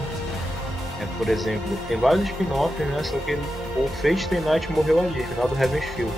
é, por exemplo, tem vários spin-offs, né? Só que o Fate Stay Night morreu ali, no final do Heaven's Field.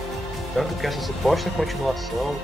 Tanto que essa suposta continuação,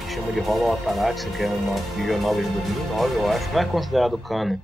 que chama de Hollow Ataraxia, que é uma visual novel de 2009, eu acho, não é considerado canon.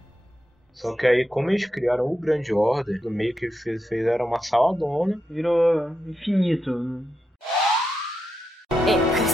Só que aí, como eles criaram o Grande Order, do meio que fez, fizeram uma saladona, Virou infinito. né?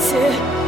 ス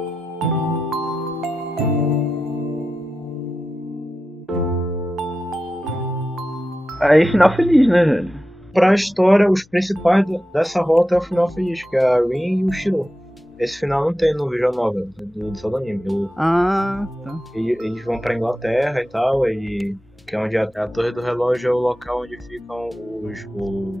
Aí final feliz, né, velho? Pra história, os principais do- dessa rota é o final feliz, que é a Rin e o Shiro. Esse final não tem no visual novel, é do, só do anime. O- Ah, tá. e- eles vão pra Inglaterra e tal, e que é onde a, a Torre do Relógio é o local onde ficam os. O,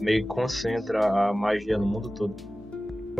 meio que concentra a magia no mundo todo.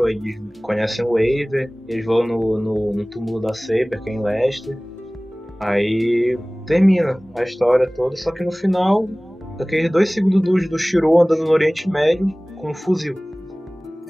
Eles conhecem o Waver, eles vão no, no, no túmulo da Saber, que é em Leicester. Aí termina a história toda, só que no final, daqueles dois segundos do, do Shiro andando no Oriente Médio com um fuzil.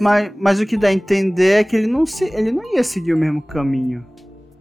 Mas, mas o que dá a entender é que ele não, se, ele não ia seguir o mesmo caminho.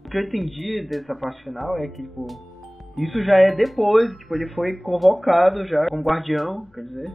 O que eu entendi dessa parte final é que, tipo, isso já é depois, tipo, ele foi convocado já como guardião, quer dizer.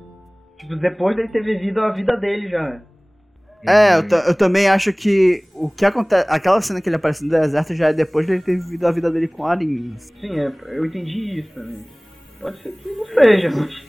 Tipo, depois dele ter vivido a vida dele já. É, eu, ta- eu também acho que o que acontece. Aquela cena que ele aparece no deserto já é depois dele ter vivido a vida dele com a Arin. Sim, é, eu entendi isso também. Pode ser que não seja, mas...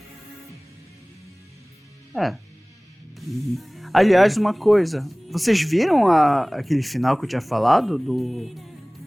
É. Uhum. Aliás, uma coisa. Vocês viram a- aquele final que eu tinha falado? Do.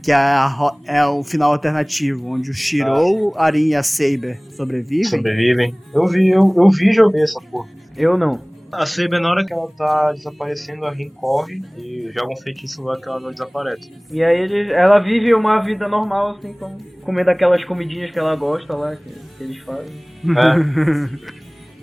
Que é, a é o final alternativo, onde o Shirou, Arin e a Saber sobrevivem. Sobrevivem. Eu vi, eu, eu vi e joguei essa porra. Eu não. A Saber, na hora que ela tá desaparecendo, a Rin corre e joga um feitiço lá que ela não desaparece. E aí ele, ela vive uma vida normal, assim, como comendo aquelas comidinhas que ela gosta lá, que, que eles fazem.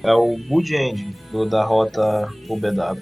É, é o Good End do, da rota UBW.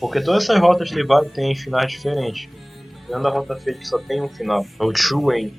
Porque todas essas rotas tem, vários- tem finais diferentes. Tirando a rota Fate que só tem um final, é o True End.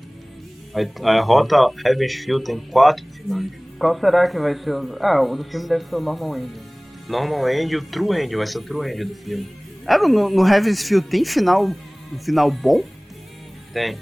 A, a rota Heaven's Field tem quatro finais. Qual será que vai ser o... Ah, o do filme deve ser o Normal End. Normal End e o True End, vai ser o True End do filme. É, no, no Heaven's Field tem final, um final bom? Tem.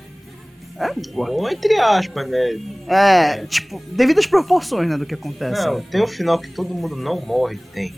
É, Bom, entre aspas, né? é, tipo, devido às proporções, né, do que acontece. Não, tem um final que todo mundo não morre, tem.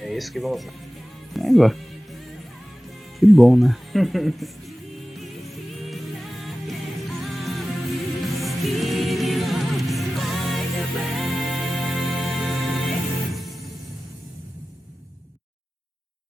É isso que vamos ver. É, igual. Que bom, né?